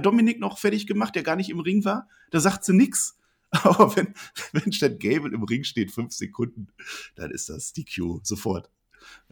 Dominik noch fertig gemacht, der gar nicht im Ring war. Da sagt sie nichts. Aber wenn, wenn statt Gable im Ring steht, fünf Sekunden, dann ist das die Q sofort.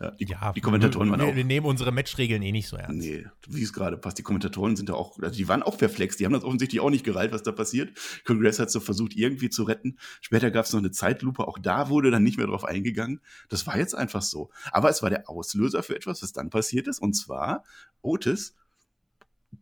Ja, die, ja, die Kommentatoren waren wir, auch. Wir nehmen unsere Matchregeln eh nicht so ernst. Nee, wie es gerade passt. Die Kommentatoren sind da auch, also die waren auch perplex. Die haben das offensichtlich auch nicht gereilt, was da passiert. Congress hat so versucht, irgendwie zu retten. Später gab es noch eine Zeitlupe. Auch da wurde dann nicht mehr drauf eingegangen. Das war jetzt einfach so. Aber es war der Auslöser für etwas, was dann passiert ist. Und zwar, Otis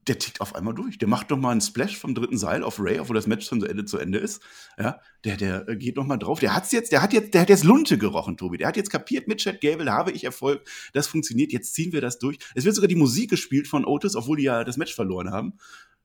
der tickt auf einmal durch. Der macht noch mal einen Splash vom dritten Seil auf Ray, obwohl das Match schon zu Ende zu Ende ist. Ja, der, der äh, geht noch mal drauf. Der hat's jetzt, der hat jetzt, der hat jetzt Lunte gerochen, Tobi. Der hat jetzt kapiert, mit Chad Gable habe ich Erfolg. Das funktioniert. Jetzt ziehen wir das durch. Es wird sogar die Musik gespielt von Otis, obwohl die ja das Match verloren haben.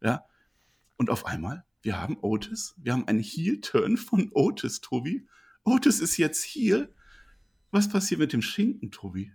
Ja. Und auf einmal, wir haben Otis. Wir haben einen Heel-Turn von Otis, Tobi. Otis ist jetzt Heel. Was passiert mit dem Schinken, Tobi?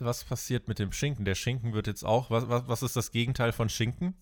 Was passiert mit dem Schinken? Der Schinken wird jetzt auch. Was, was, was ist das Gegenteil von Schinken?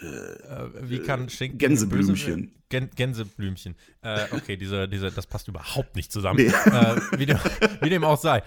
Äh, wie kann Schinken. Gänseblümchen. Gen Gänseblümchen. Äh, okay, diese, diese, das passt überhaupt nicht zusammen. Nee. Äh, wie, dem, wie, dem, auch sei.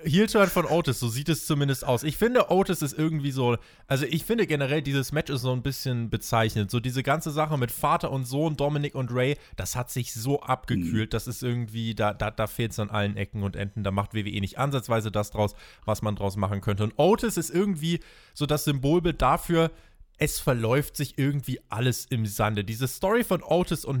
Heel-Turn von Otis, so sieht es zumindest aus. Ich finde, Otis ist irgendwie so, also ich finde generell, dieses Match ist so ein bisschen bezeichnend. So diese ganze Sache mit Vater und Sohn, Dominic und Ray, das hat sich so abgekühlt, mhm. das ist irgendwie, da, da, da fehlt es an allen Ecken und Enden. Da macht WWE nicht ansatzweise das draus, was man draus machen könnte. Und Otis ist irgendwie so das Symbolbild dafür, es verläuft sich irgendwie alles im Sande. Diese Story von Otis und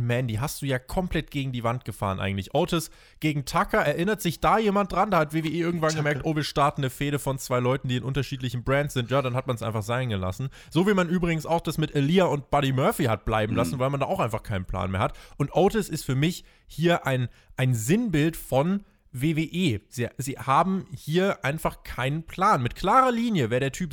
Mandy hast du ja komplett gegen die Wand gefahren eigentlich. Otis gegen Tucker, erinnert sich da jemand dran? Da hat WWE irgendwann Tucker. gemerkt, oh, wir starten eine Fehde von zwei Leuten, die in unterschiedlichen Brands sind. Ja, dann hat man es einfach sein gelassen. So wie man übrigens auch das mit Elia und Buddy Murphy hat bleiben mhm. lassen, weil man da auch einfach keinen Plan mehr hat. Und Otis ist für mich hier ein, ein Sinnbild von WWE. Sie, sie haben hier einfach keinen Plan. Mit klarer Linie wäre der Typ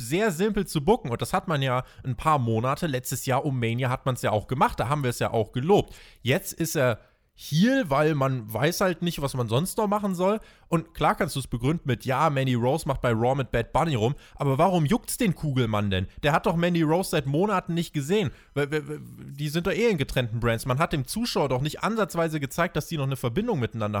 sehr simpel zu bucken. Und das hat man ja ein paar Monate. Letztes Jahr um Mania hat man es ja auch gemacht. Da haben wir es ja auch gelobt. Jetzt ist er Heal, weil man weiß halt nicht, was man sonst noch machen soll. Und klar kannst du es begründen mit, ja, Mandy Rose macht bei Raw mit Bad Bunny rum, aber warum juckt's den Kugelmann denn? Der hat doch Mandy Rose seit Monaten nicht gesehen. Die sind doch eh in getrennten Brands. Man hat dem Zuschauer doch nicht ansatzweise gezeigt, dass die noch eine Verbindung miteinander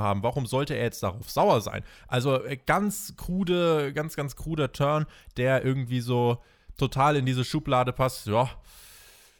haben. Warum sollte er jetzt darauf sauer sein? Also äh, ganz krude, ganz, ganz kruder Turn, der irgendwie so total in diese Schublade passt. Ja,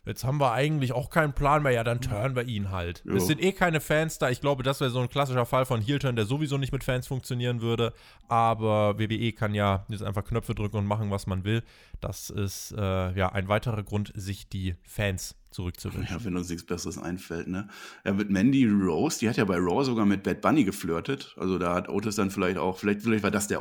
jetzt haben wir eigentlich auch keinen Plan mehr, ja, dann turnen wir ihn halt. Jo. Es sind eh keine Fans da. Ich glaube, das wäre so ein klassischer Fall von Heel-Turn, der sowieso nicht mit Fans funktionieren würde. Aber WWE kann ja jetzt einfach Knöpfe drücken und machen, was man will. Das ist äh, ja ein weiterer Grund, sich die Fans zurückzuwünschen. Ja, wenn uns nichts Besseres einfällt, ne? Ja, mit Mandy Rose, die hat ja bei Raw sogar mit Bad Bunny geflirtet. Also da hat Otis dann vielleicht auch, vielleicht, vielleicht war das der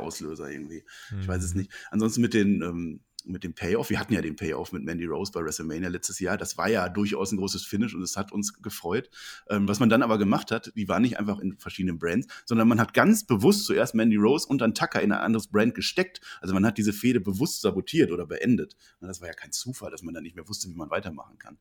Auslöser irgendwie. Mhm. Ich weiß es nicht. Ansonsten mit den ähm, mit dem Payoff. Wir hatten ja den Payoff mit Mandy Rose bei WrestleMania letztes Jahr. Das war ja durchaus ein großes Finish und es hat uns gefreut. Ähm, was man dann aber gemacht hat, die war nicht einfach in verschiedenen Brands, sondern man hat ganz bewusst zuerst Mandy Rose und dann Tucker in ein anderes Brand gesteckt. Also man hat diese Fehde bewusst sabotiert oder beendet. Und das war ja kein Zufall, dass man dann nicht mehr wusste, wie man weitermachen kann.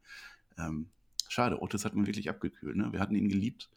Ähm, schade, Otis hat man wirklich abgekühlt. Ne? Wir hatten ihn geliebt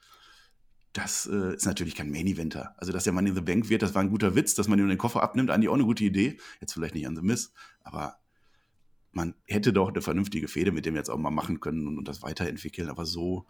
das äh, ist natürlich kein Main-Eventer. Also, dass der Mann in the Bank wird, das war ein guter Witz, dass man ihm den Koffer abnimmt, eigentlich auch eine gute Idee. Jetzt vielleicht nicht an The Miss, aber man hätte doch eine vernünftige Fehde mit dem jetzt auch mal machen können und, und das weiterentwickeln. Aber so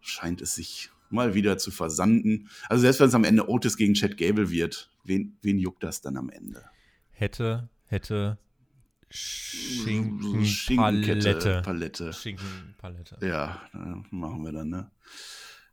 scheint es sich mal wieder zu versanden. Also, selbst wenn es am Ende Otis gegen Chad Gable wird, wen, wen juckt das dann am Ende? Hätte, hätte, Schinkenpalette. Palette. Schinkenpalette. Ja, machen wir dann, ne?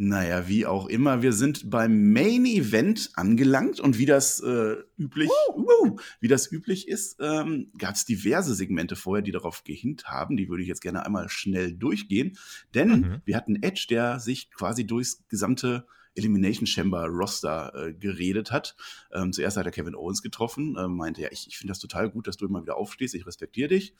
Naja, wie auch immer, wir sind beim Main Event angelangt und wie das äh, üblich, uh, wie das üblich ist, ähm, gab es diverse Segmente vorher, die darauf gehinnt haben. Die würde ich jetzt gerne einmal schnell durchgehen, denn mhm. wir hatten Edge, der sich quasi durchs gesamte Elimination Chamber Roster äh, geredet hat. Ähm, zuerst hat er Kevin Owens getroffen, äh, meinte ja, ich, ich finde das total gut, dass du immer wieder aufstehst, ich respektiere dich.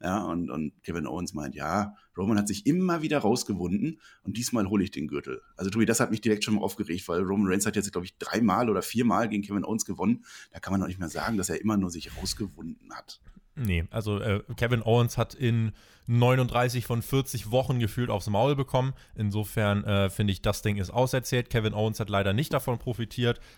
Ja, und, und Kevin Owens meint, ja, Roman hat sich immer wieder rausgewunden und diesmal hole ich den Gürtel. Also Tobi, das hat mich direkt schon mal aufgeregt, weil Roman Reigns hat jetzt, glaube ich, dreimal oder viermal gegen Kevin Owens gewonnen. Da kann man doch nicht mehr sagen, dass er immer nur sich rausgewunden hat. Nee, also äh, Kevin Owens hat in 39 von 40 Wochen gefühlt aufs Maul bekommen. Insofern äh, finde ich, das Ding ist auserzählt. Kevin Owens hat leider nicht davon profitiert,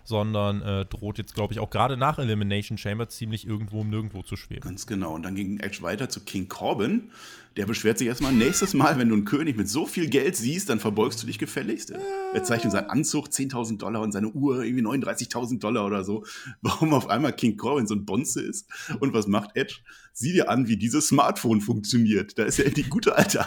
sondern äh, droht jetzt, glaube ich, auch gerade nach Elimination Chamber ziemlich irgendwo um nirgendwo zu schweben. Ganz genau. Und dann ging Edge weiter zu King Corbin. Der beschwert sich erstmal, nächstes Mal, wenn du einen König mit so viel Geld siehst, dann verbeugst du dich gefälligst. Er zeigt ihm seinen Anzug 10.000 Dollar und seine Uhr irgendwie 39.000 Dollar oder so. Warum auf einmal King Corbin so ein Bonze ist. Und was macht Edge? Sieh dir an, wie dieses Smartphone funktioniert. Da ist er in die gute alte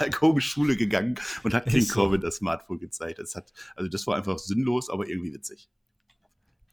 Alkohol-Schule gegangen und hat King Corbin das Smartphone gezeigt. Das hat, also das war einfach sinnlos, aber irgendwie witzig.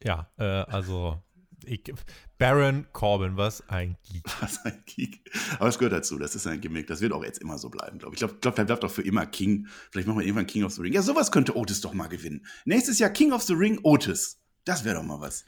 Ja, äh, also ich, Baron Corbin, was ein Geek. Was ein Geek. Aber es gehört dazu, das ist ein Gimmick. Das wird auch jetzt immer so bleiben, glaube ich. Ich glaube, glaub, der bleibt auch für immer King. Vielleicht machen wir irgendwann King of the Ring. Ja, sowas könnte Otis doch mal gewinnen. Nächstes Jahr King of the Ring Otis. Das wäre doch mal was.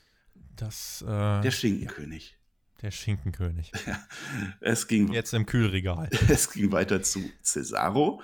Das, äh, Der Schinkenkönig. Der Schinkenkönig. Es ging, Jetzt im Kühlregal. es ging weiter zu Cesaro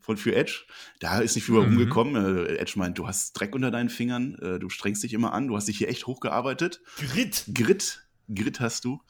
von für Edge. Da ist nicht viel Mhm. rumgekommen. Äh, Edge meint, du hast Dreck unter deinen Fingern, äh, du strengst dich immer an, du hast dich hier echt hochgearbeitet. Grit. Grit, Grit hast du.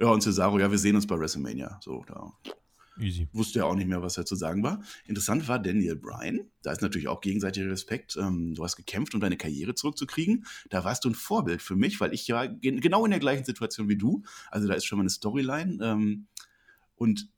Ja, und Cesaro, ja, wir sehen uns bei WrestleMania. So, da Easy. wusste er auch nicht mehr, was er zu sagen war. Interessant war Daniel Bryan. Da ist natürlich auch gegenseitiger Respekt. Ähm, du hast gekämpft, um deine Karriere zurückzukriegen. Da warst du ein Vorbild für mich, weil ich ja gen genau in der gleichen Situation wie du. Also da ist schon mal eine Storyline. Ähm, und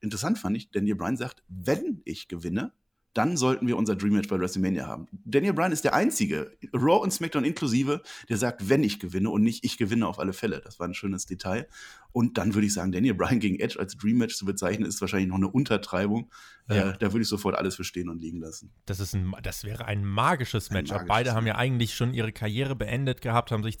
interessant fand ich, Daniel Bryan sagt, wenn ich gewinne, dann sollten wir unser Dream Match bei WrestleMania haben. Daniel Bryan ist der Einzige, Raw und SmackDown inklusive, der sagt, wenn ich gewinne und nicht ich gewinne auf alle Fälle. Das war ein schönes Detail. Und dann würde ich sagen, Daniel Bryan gegen Edge als Dream Match zu bezeichnen, ist wahrscheinlich noch eine Untertreibung. Ja. Äh, da würde ich sofort alles verstehen und liegen lassen. Das, ist ein, das wäre ein magisches Matchup. Beide haben ja eigentlich schon ihre Karriere beendet gehabt, haben sich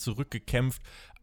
zurückgekämpft.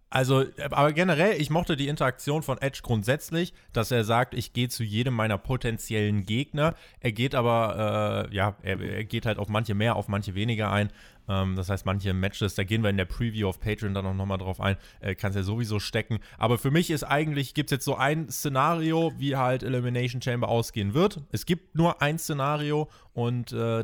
Also, aber generell, ich mochte die Interaktion von Edge grundsätzlich, dass er sagt, ich gehe zu jedem meiner potenziellen Gegner. Er geht aber, äh, ja, er, er geht halt auf manche mehr, auf manche weniger ein. Ähm, das heißt, manche Matches, da gehen wir in der Preview auf Patreon dann auch nochmal drauf ein, äh, kannst ja sowieso stecken. Aber für mich ist eigentlich, gibt es jetzt so ein Szenario, wie halt Elimination Chamber ausgehen wird. Es gibt nur ein Szenario und äh,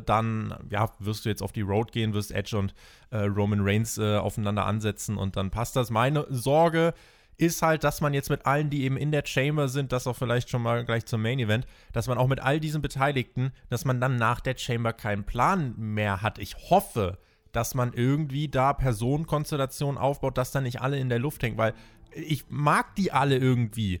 dann, ja, wirst du jetzt auf die Road gehen, wirst Edge und äh, Roman Reigns äh, aufeinander ansetzen und dann passt das. Meine Sorge ist halt, dass man jetzt mit allen, die eben in der Chamber sind, das auch vielleicht schon mal gleich zum Main Event, dass man auch mit all diesen Beteiligten, dass man dann nach der Chamber keinen Plan mehr hat. Ich hoffe, dass man irgendwie da Personenkonstellationen aufbaut, dass dann nicht alle in der Luft hängen, weil ich mag die alle irgendwie,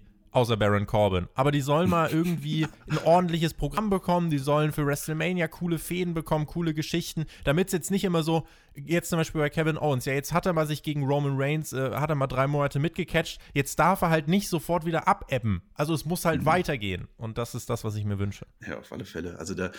außer Baron Corbin. Aber die sollen mal irgendwie ein ordentliches Programm bekommen, die sollen für WrestleMania coole Fäden bekommen, coole Geschichten, damit es jetzt nicht immer so, jetzt zum Beispiel bei Kevin Owens, ja, jetzt hat er mal sich gegen Roman Reigns, äh, hat er mal drei Monate mitgecatcht, jetzt darf er halt nicht sofort wieder abebben. Also es muss halt weitergehen. Und das ist das, was ich mir wünsche. Ja, auf alle Fälle. Also da,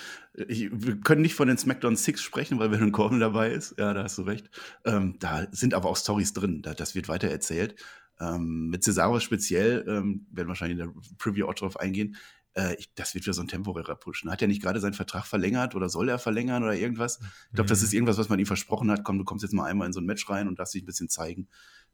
ich, wir können nicht von den SmackDown Six sprechen, weil Baron Corbin dabei ist. Ja, da hast du recht. Ähm, da sind aber auch Stories drin. Da, das wird weiter erzählt. Ähm, mit Cesaro speziell, ähm, werden wahrscheinlich in der Preview auch drauf eingehen. Äh, ich, das wird wieder so ein temporärer Push. Ne? Hat er nicht gerade seinen Vertrag verlängert oder soll er verlängern oder irgendwas? Ich glaube, das ist irgendwas, was man ihm versprochen hat. Komm, du kommst jetzt mal einmal in so ein Match rein und darfst dich ein bisschen zeigen.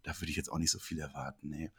Da würde ich jetzt auch nicht so viel erwarten. Nee.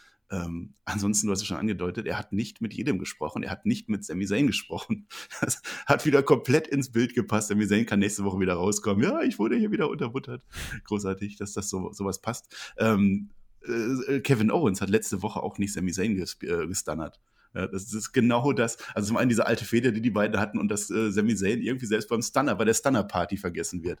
Ähm, ansonsten, du hast es schon angedeutet, er hat nicht mit jedem gesprochen. Er hat nicht mit Sami Zayn gesprochen. Das hat wieder komplett ins Bild gepasst. Sami Zayn kann nächste Woche wieder rauskommen. Ja, ich wurde hier wieder unterbuttert. Großartig, dass das so sowas passt. Ähm, äh, Kevin Owens hat letzte Woche auch nicht Sami Zayn ges äh, gestunnert. Ja, das ist genau das. Also zum einen diese alte Feder, die die beiden hatten und dass äh, Sami Zayn irgendwie selbst beim Stunner, bei der Stunner-Party vergessen wird.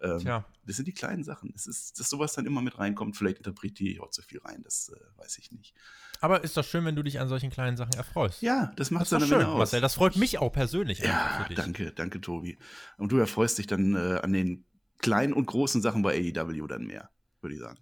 Ähm, Tja. Das sind die kleinen Sachen. Es ist, dass sowas dann immer mit reinkommt. Vielleicht interpretiere ich auch zu viel rein. Das äh, weiß ich nicht. Aber ist doch schön, wenn du dich an solchen kleinen Sachen erfreust. Ja, das macht doch dann schön, aus. Marcel. Das freut mich auch persönlich. Ja, danke, danke, Tobi. Und du erfreust dich dann äh, an den kleinen und großen Sachen bei AEW dann mehr, würde ich sagen.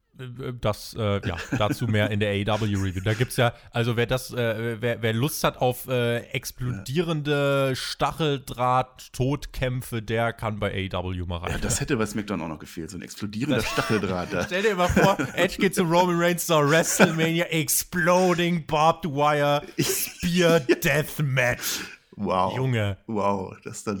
Äh, Das, äh, ja, dazu mehr in der AEW-Review. Da gibt's ja, also wer das, äh, wer, wer Lust hat auf äh, explodierende Stacheldraht-Todkämpfe, der kann bei AEW mal rein. Ja, das hätte bei SmackDown auch noch gefehlt, so ein explodierender Stacheldraht da. Stell dir mal vor, Edge geht zu Roman Reigns zur WrestleMania Exploding Barbed Wire Spear Deathmatch. Wow. Junge. Wow, das dann,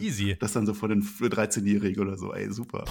Easy. das dann so vor den 13-Jährigen oder so, ey, super.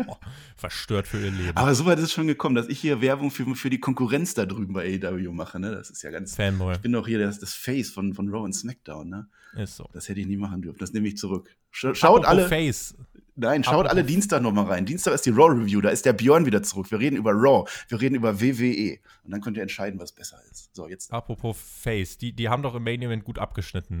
Verstört für ihr Leben. Aber so weit ist es schon gekommen, dass ich hier Werbung für, für die Konkurrenz da drüben bei AEW mache, ne? Das ist ja ganz. Fanboy. Ich bin doch hier das, das Face von, von Raw und SmackDown, ne? Ist so. Das hätte ich nie machen dürfen. Das nehme ich zurück. Sch schaut Apropos alle. Face. Nein, schaut Apropos- alle Dienstag nochmal rein. Dienstag ist die Raw Review, da ist der Björn wieder zurück. Wir reden über Raw, wir reden über WWE. Und dann könnt ihr entscheiden, was besser ist. So, jetzt. Apropos Face. Die, die haben doch im Main Event gut abgeschnitten,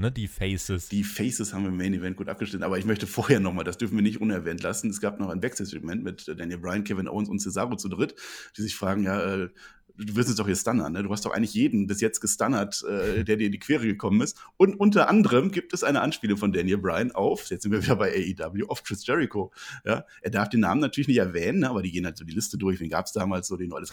ne? Die Faces. Die Faces haben im Main Event gut abgeschnitten, aber ich möchte vorher nochmal, das dürfen wir nicht unerwähnt lassen. Es gab noch ein Wechselsegment mit Daniel Bryan, Kevin Owens und Cesaro zu dritt, die sich fragen, ja, äh, du wirst jetzt doch hier stunnern, ne? Du hast doch eigentlich jeden bis jetzt gestunnert, äh, der dir in die Quere gekommen ist. Und unter anderem gibt es eine Anspielung von Daniel Bryan auf, jetzt sind wir wieder bei AEW, auf Chris Jericho. Ja? Er darf den Namen natürlich nicht erwähnen, ne? aber die gehen halt so die Liste durch, wen gab es damals so, den du alles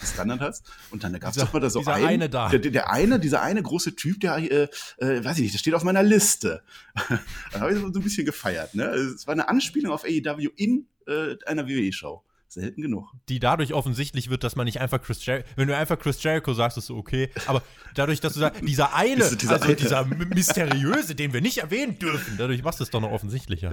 gestunnert hast. Und dann gab es doch mal da so dieser einen, eine da. Der, der- der eine, dieser eine große Typ, der, äh, äh, weiß ich nicht, der steht auf meiner Liste. da habe ich so ein bisschen gefeiert. Ne? Es war eine Anspielung auf AEW in äh, einer WWE-Show. Selten genug. die dadurch offensichtlich wird, dass man nicht einfach Chris Jericho, wenn du einfach Chris Jericho sagst, ist so okay, aber dadurch, dass du sagst, dieser eine, Dieser- also eine. dieser mysteriöse, den wir nicht erwähnen dürfen, dadurch machst du es doch noch offensichtlicher.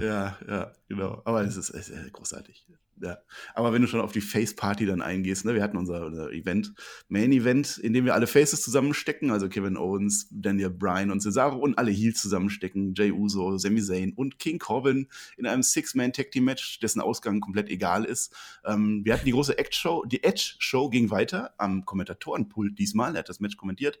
Ja, ja, genau. Aber es ist, es ist großartig. Ja, aber wenn du schon auf die Face Party dann eingehst, ne, wir hatten unser, unser Event, Main Event, in dem wir alle Faces zusammenstecken, also Kevin Owens, Daniel Bryan und Cesaro und alle Heels zusammenstecken, Jay Uso, Sami Zayn und King Corbin in einem Six-Man-Tag-Team-Match, dessen Ausgang komplett egal ist. Ähm, wir hatten die große Act-Show, die Edge-Show ging weiter am Kommentatorenpult diesmal, er hat das Match kommentiert.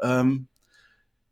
Ähm,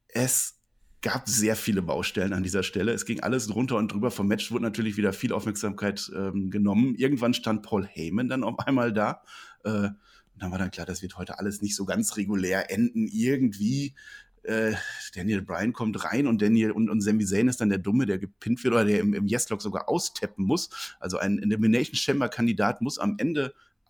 es gab sehr viele Baustellen an dieser Stelle. Es ging alles drunter und drüber. Vom Match wurde natürlich wieder viel Aufmerksamkeit ähm, genommen. Irgendwann stand Paul Heyman dann auf einmal da. Äh, dann war dann klar, das wird heute alles nicht so ganz regulär enden. Irgendwie äh, Daniel Bryan kommt rein und Daniel und, und Sami Zayn ist dann der Dumme, der gepinnt wird oder der im, im Yes-Log sogar austeppen muss. Also ein Elimination Chamber-Kandidat muss am Ende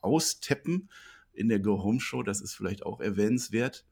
austeppen in der Go-Home-Show. Das ist vielleicht auch erwähnenswert.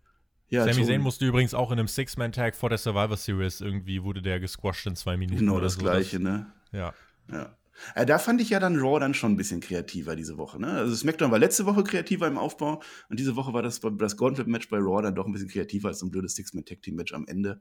Ja, Sami Zayn musste übrigens auch in einem Six-Man-Tag vor der Survivor Series irgendwie, wurde der gesquashed in zwei Minuten. Genau das so. Gleiche, ne? Ja. Ja. Ja, da fand ich ja dann Raw dann schon ein bisschen kreativer diese Woche. Ne? Also SmackDown war letzte Woche kreativer im Aufbau und diese Woche war das, das Gauntlet-Match bei Raw dann doch ein bisschen kreativer als so ein blödes Six-Man-Tag-Team-Match am Ende.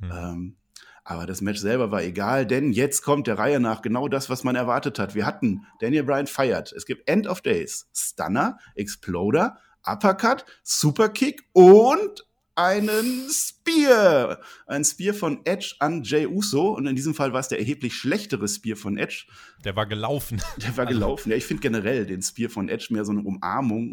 Hm. Ähm, aber das Match selber war egal, denn jetzt kommt der Reihe nach genau das, was man erwartet hat. Wir hatten Daniel Bryan feiert. Es gibt End of Days, Stunner, Exploder, Uppercut, Superkick und einen Spear. Ein Spear von Edge an Jay Uso. Und in diesem Fall war es der erheblich schlechtere Spear von Edge. Der war gelaufen. Der war gelaufen. Ja, ich finde generell den Spear von Edge mehr so eine Umarmung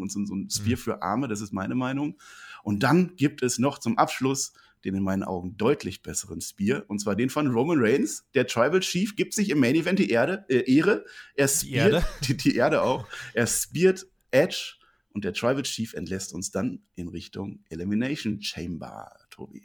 und so, so ein Spear mhm. für Arme. Das ist meine Meinung. Und dann gibt es noch zum Abschluss den in meinen Augen deutlich besseren Spear. Und zwar den von Roman Reigns. Der Tribal Chief gibt sich im Main Event die Erde, äh, Ehre. Er speart, die Erde? Die, die Erde auch. Er speart Edge und der Tribal Chief entlässt uns dann in Richtung Elimination Chamber, Tobi.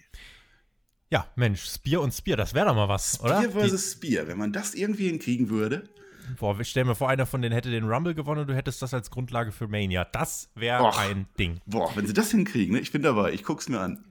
Ja, Mensch, Spear und Spear, das wäre doch mal was, Spear oder? Spear versus Spear, wenn man das irgendwie hinkriegen würde. Boah, stell mir vor, einer von denen hätte den Rumble gewonnen und du hättest das als Grundlage für Mania. Das wäre ein Ding. Boah, wenn sie das hinkriegen, ne? ich bin dabei, ich guck's mir an.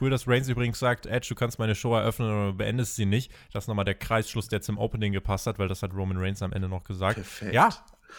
Cool, dass Reigns übrigens sagt, Edge, du kannst meine Show eröffnen oder beendest sie nicht. Das ist nochmal der Kreisschluss, der zum Opening gepasst hat, weil das hat Roman Reigns am Ende noch gesagt. Perfekt. Ja,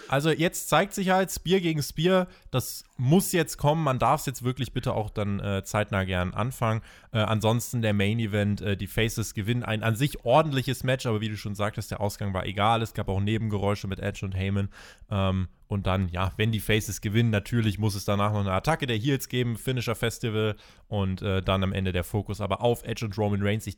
also jetzt zeigt sich halt Spear gegen Spear, das muss jetzt kommen. Man darf es jetzt wirklich bitte auch dann äh, zeitnah gern anfangen. Äh, ansonsten der Main Event, äh, die Faces gewinnen ein an sich ordentliches Match, aber wie du schon sagtest, der Ausgang war egal. Es gab auch Nebengeräusche mit Edge und Heyman. Ähm, und dann, ja, wenn die Faces gewinnen, natürlich muss es danach noch eine Attacke der Heels geben, Finisher Festival und äh, dann am Ende der Fokus aber auf Edge und Roman Reigns. Ich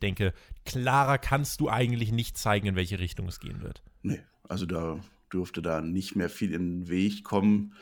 denke, klarer kannst du eigentlich nicht zeigen, in welche Richtung es gehen wird. Nee, also da dürfte da nicht mehr viel in den Weg kommen.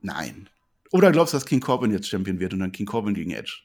Nein. Oder glaubst du, dass King Corbin jetzt Champion wird und dann King Corbin gegen Edge?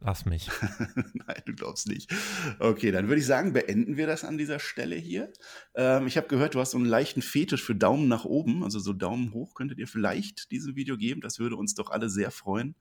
Lass mich. Nein, du glaubst nicht. Okay, dann würde ich sagen, beenden wir das an dieser Stelle hier. Ähm, ich habe gehört, du hast so einen leichten Fetisch für Daumen nach oben, also so Daumen hoch könntet ihr vielleicht diesem Video geben. Das würde uns doch alle sehr freuen.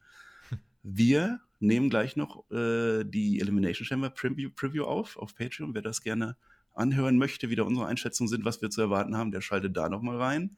Wir nehmen gleich noch äh, die Elimination Chamber Preview, Preview auf auf Patreon. Wer das gerne anhören möchte, wie da unsere Einschätzungen sind, was wir zu erwarten haben, der schaltet da nochmal rein.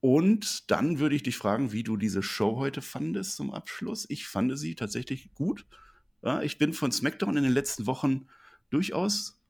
Und dann würde ich dich fragen, wie du diese Show heute fandest zum Abschluss. Ich fand sie tatsächlich gut. Ja, ich bin von SmackDown in den letzten Wochen durchaus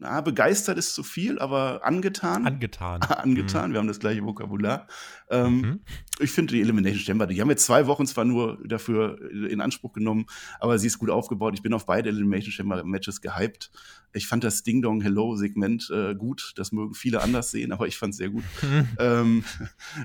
na, begeistert ist zu viel, aber angetan. Angetan. angetan, mhm. wir haben das gleiche Vokabular. Ähm, mhm. Ich finde die Elimination Chamber, die haben jetzt zwei Wochen zwar nur dafür in Anspruch genommen, aber sie ist gut aufgebaut. Ich bin auf beide Elimination Chamber Matches gehypt. Ich fand das Ding Dong Hello Segment äh, gut. Das mögen viele anders sehen, aber ich fand es sehr gut. ähm,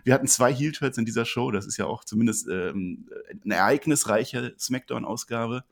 wir hatten zwei Heel Turns in dieser Show. Das ist ja auch zumindest ähm, eine ereignisreiche Smackdown-Ausgabe.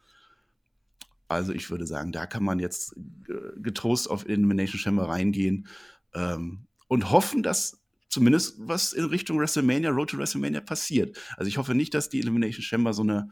Also ich würde sagen, da kann man jetzt äh, getrost auf Elimination Chamber reingehen ähm, und hoffen, dass zumindest was in Richtung WrestleMania, Road to WrestleMania passiert. Also ich hoffe nicht, dass die Elimination Chamber so eine,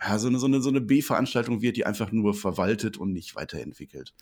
ja, so eine, so eine, so eine B-Veranstaltung wird, die einfach nur verwaltet und nicht weiterentwickelt.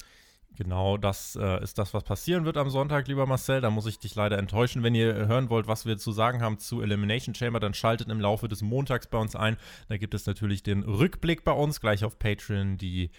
Genau, das äh, ist das, was passieren wird am Sonntag, lieber Marcel. Da muss ich dich leider enttäuschen. Wenn ihr hören wollt, was wir zu sagen haben zu Elimination Chamber, dann schaltet im Laufe des Montags bei uns ein. Da gibt es natürlich den Rückblick bei uns, gleich auf Patreon, die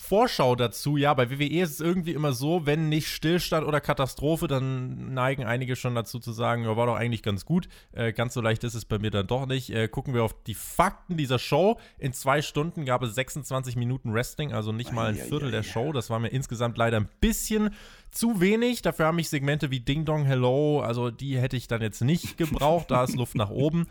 Vorschau dazu, ja, bei WWE ist es irgendwie immer so, wenn nicht Stillstand oder Katastrophe, dann neigen einige schon dazu zu sagen, ja, war doch eigentlich ganz gut. Äh, ganz so leicht ist es bei mir dann doch nicht. Äh, gucken wir auf die Fakten dieser Show. In zwei Stunden gab es 26 Minuten Wrestling, also nicht mal ein Viertel der Show. Das war mir insgesamt leider ein bisschen zu wenig. Dafür haben mich Segmente wie Ding Dong Hello, also die hätte ich dann jetzt nicht gebraucht. da ist Luft nach oben.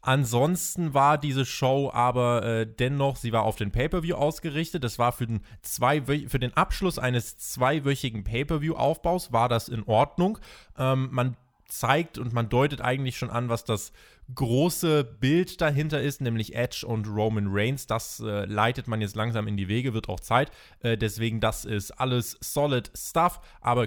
Ansonsten war diese Show aber äh, dennoch, sie war auf den Pay-Per-View ausgerichtet. Das war für den, zwei, für den Abschluss eines zweiwöchigen Pay-Per-View-Aufbaus, war das in Ordnung. Ähm, man zeigt und man deutet eigentlich schon an, was das große Bild dahinter ist, nämlich Edge und Roman Reigns. Das äh, leitet man jetzt langsam in die Wege, wird auch Zeit. Äh, deswegen, das ist alles solid Stuff, aber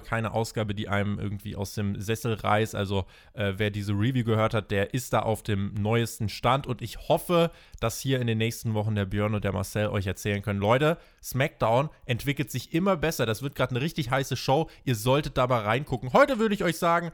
keine Ausgabe, die einem irgendwie aus dem Sessel reißt. Also, äh, wer diese Review gehört hat, der ist da auf dem neuesten Stand und ich hoffe, dass hier in den nächsten Wochen der Björn und der Marcel euch erzählen können, Leute, SmackDown entwickelt sich immer besser. Das wird gerade eine richtig heiße Show. Ihr solltet dabei reingucken. Heute würde ich euch sagen,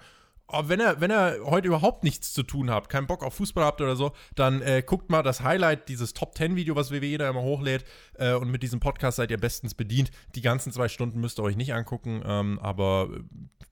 Oh, wenn ihr, wenn ihr heute überhaupt nichts zu tun habt, keinen Bock auf Fußball habt oder so, dann äh, guckt mal das Highlight, dieses Top 10 Video, was WWE da immer hochlädt. Äh, und mit diesem Podcast seid ihr bestens bedient. Die ganzen zwei Stunden müsst ihr euch nicht angucken, ähm, aber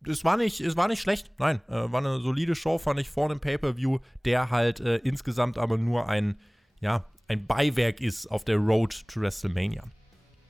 äh, es war nicht, es war nicht schlecht. Nein, äh, war eine solide Show, fand ich vor dem Pay-Per-View, der halt äh, insgesamt aber nur ein, ja, ein Beiwerk ist auf der Road to WrestleMania.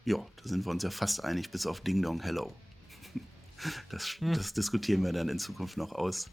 Ja, da sind wir uns ja fast einig, bis auf Ding Dong Hello. Das, hm. das, diskutieren wir dann in Zukunft noch aus.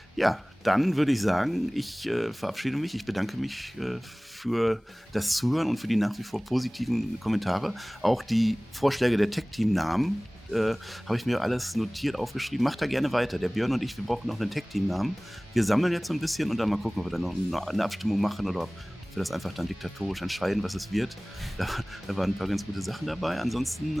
Ja, dann würde ich sagen, ich äh, verabschiede mich. Ich bedanke mich äh, für das Zuhören und für die nach wie vor positiven Kommentare. Auch die Vorschläge der Tech-Team-Namen äh, habe ich mir alles notiert, aufgeschrieben. Macht da gerne weiter. Der Björn und ich, wir brauchen noch einen Tech-Team-Namen. Wir sammeln jetzt so ein bisschen und dann mal gucken, ob wir dann noch eine Abstimmung machen oder ob wir das einfach dann diktatorisch entscheiden, was es wird. Da, da waren ein paar ganz gute Sachen dabei. Ansonsten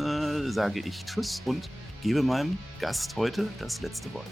äh, sage ich Tschüss und gebe meinem Gast heute das letzte Wort.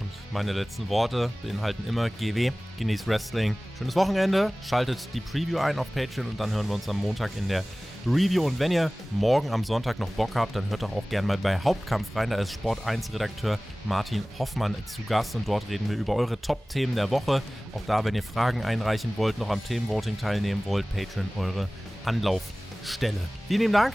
Und meine letzten Worte beinhalten immer GW, genießt Wrestling. Schönes Wochenende, schaltet die Preview ein auf Patreon und dann hören wir uns am Montag in der Review. Und wenn ihr morgen am Sonntag noch Bock habt, dann hört doch auch gerne mal bei Hauptkampf rein. Da ist Sport 1 Redakteur Martin Hoffmann zu Gast und dort reden wir über eure Top-Themen der Woche. Auch da, wenn ihr Fragen einreichen wollt, noch am Themenvoting teilnehmen wollt, Patreon eure Anlaufstelle. Vielen lieben Dank,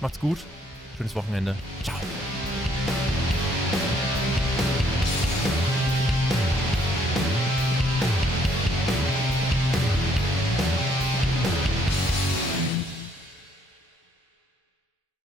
macht's gut, schönes Wochenende, ciao.